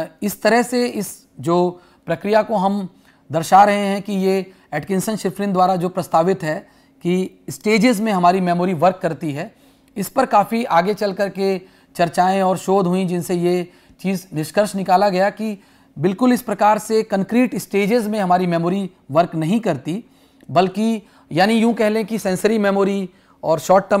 इस तरह से इस जो प्रक्रिया को हम दर्शा रहे हैं कि ये एटकिंसन शिफ्रिन द्वारा जो प्रस्तावित है कि स्टेजेस में हमारी मेमोरी वर्क करती है, इस पर काफ़ी आगे चल कर के चर्चाएँ और शोध हुई जिनसे ये चीज़ निष्कर्ष निकाला गया कि बिल्कुल इस प्रकार से कंक्रीट स्टेजेस में हमारी मेमोरी वर्क नहीं करती, बल्कि यानी यूँ कह लें कि सेंसरी मेमोरी और शॉर्ट टर्म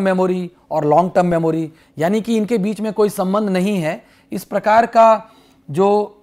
मेमोरी और लॉन्ग टर्म मेमोरी, यानी कि इनके बीच में कोई संबंध नहीं है, इस प्रकार का जो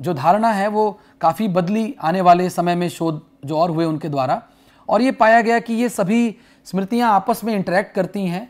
जो धारणा है वो काफ़ी बदली आने वाले समय में शोध जो और हुए उनके द्वारा। और ये पाया गया कि ये सभी स्मृतियाँ आपस में इंटरेक्ट करती हैं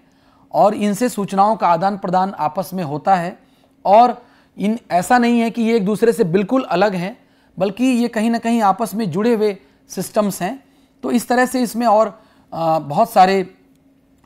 और इनसे सूचनाओं का आदान प्रदान आपस में होता है और इन, ऐसा नहीं है कि ये एक दूसरे से बिल्कुल अलग हैं, बल्कि ये कहीं ना कहीं आपस में जुड़े हुए सिस्टम्स हैं। तो इस तरह से इसमें और बहुत सारे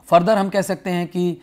फर्दर हम कह सकते हैं कि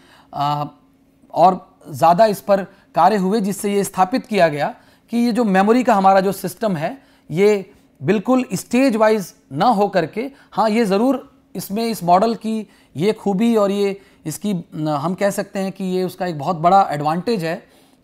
और ज़्यादा इस पर कार्य हुए, जिससे ये स्थापित किया गया कि ये जो मेमोरी का हमारा जो सिस्टम है, ये बिल्कुल स्टेज वाइज ना हो करके हाँ ये ज़रूर इसमें इस मॉडल की ये खूबी और ये इसकी हम कह सकते हैं कि ये उसका एक बहुत बड़ा एडवांटेज है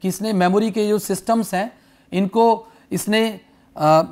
कि इसने मेमोरी के जो सिस्टम्स हैं, इनको, इसने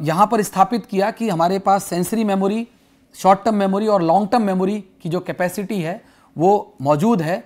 यहाँ पर स्थापित किया कि हमारे पास sensory memory short term memory और लॉन्ग टर्म मेमोरी की जो कैपेसिटी है, वो मौजूद है।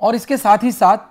और इसके साथ ही साथ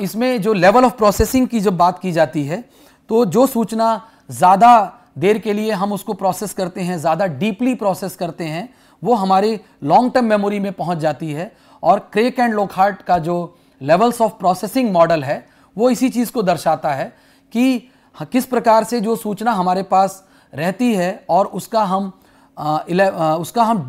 इसमें जो लेवल ऑफ़ प्रोसेसिंग की जब बात की जाती है तो जो सूचना ज़्यादा देर के लिए हम उसको प्रोसेस करते हैं, ज़्यादा डीपली प्रोसेस करते हैं वो हमारी लॉन्ग टर्म मेमोरी में पहुँच जाती है और क्रेक एंड लोकहार्ट का जो लेवल्स ऑफ़ प्रोसेसिंग मॉडल है वो इसी चीज़ को दर्शाता है कि किस प्रकार से जो सूचना हमारे पास रहती है और उसका हम आ, आ, उसका हम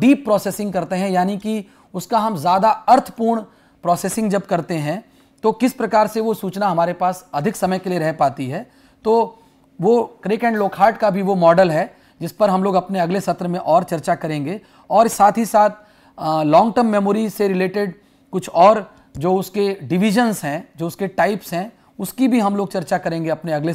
डीप प्रोसेसिंग करते हैं यानी कि उसका हम ज़्यादा अर्थपूर्ण प्रोसेसिंग जब करते हैं तो किस प्रकार से वो सूचना हमारे पास अधिक समय के लिए रह पाती है। तो वो क्रिक एंड लोकहार्ट का भी वो मॉडल है जिस पर हम लोग अपने अगले सत्र में और चर्चा करेंगे और साथ ही साथ लॉन्ग टर्म मेमोरी से रिलेटेड कुछ और जो उसके डिविजन्स हैं, जो उसके टाइप्स हैं, उसकी भी हम लोग चर्चा करेंगे अपने अगले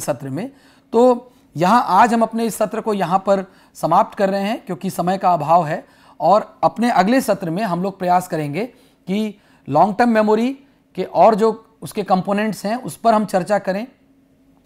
सत्र में। तो यहाँ आज हम अपने इस सत्र को यहाँ पर समाप्त कर रहे हैं क्योंकि समय का अभाव है और अपने अगले सत्र में हम लोग प्रयास करेंगे कि लॉन्ग टर्म मेमोरी के और जो उसके कंपोनेंट्स हैं, उस पर हम चर्चा करें।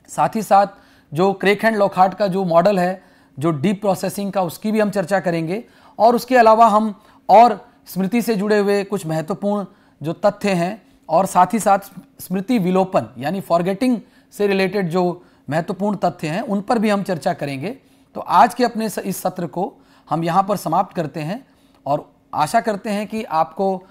साथ ही साथ जो क्रेक एंड लॉकहार्ट का जो मॉडल है जो डीप प्रोसेसिंग का, उसकी भी हम चर्चा करेंगे। और उसके अलावा हम और स्मृति से जुड़े हुए कुछ महत्वपूर्ण जो तथ्य हैं और साथ ही साथ स्मृति विलोपन, यानी फॉरगेटिंग से रिलेटेड जो महत्वपूर्ण तथ्य हैं, उन पर भी हम चर्चा करेंगे। तो आज के अपने इस सत्र को हम यहाँ पर समाप्त करते हैं और आशा करते हैं कि आपको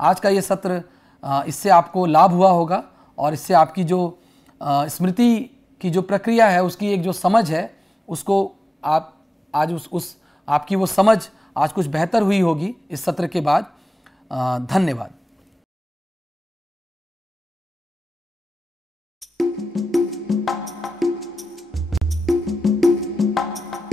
आज का ये सत्र इससे आपको लाभ हुआ होगा और इससे आपकी जो स्मृति की जो प्रक्रिया है, उसकी एक जो समझ है, उसको आप, आज उस उस, आपकी वो समझ आज कुछ बेहतर हुई होगी इस सत्र के बाद। धन्यवाद।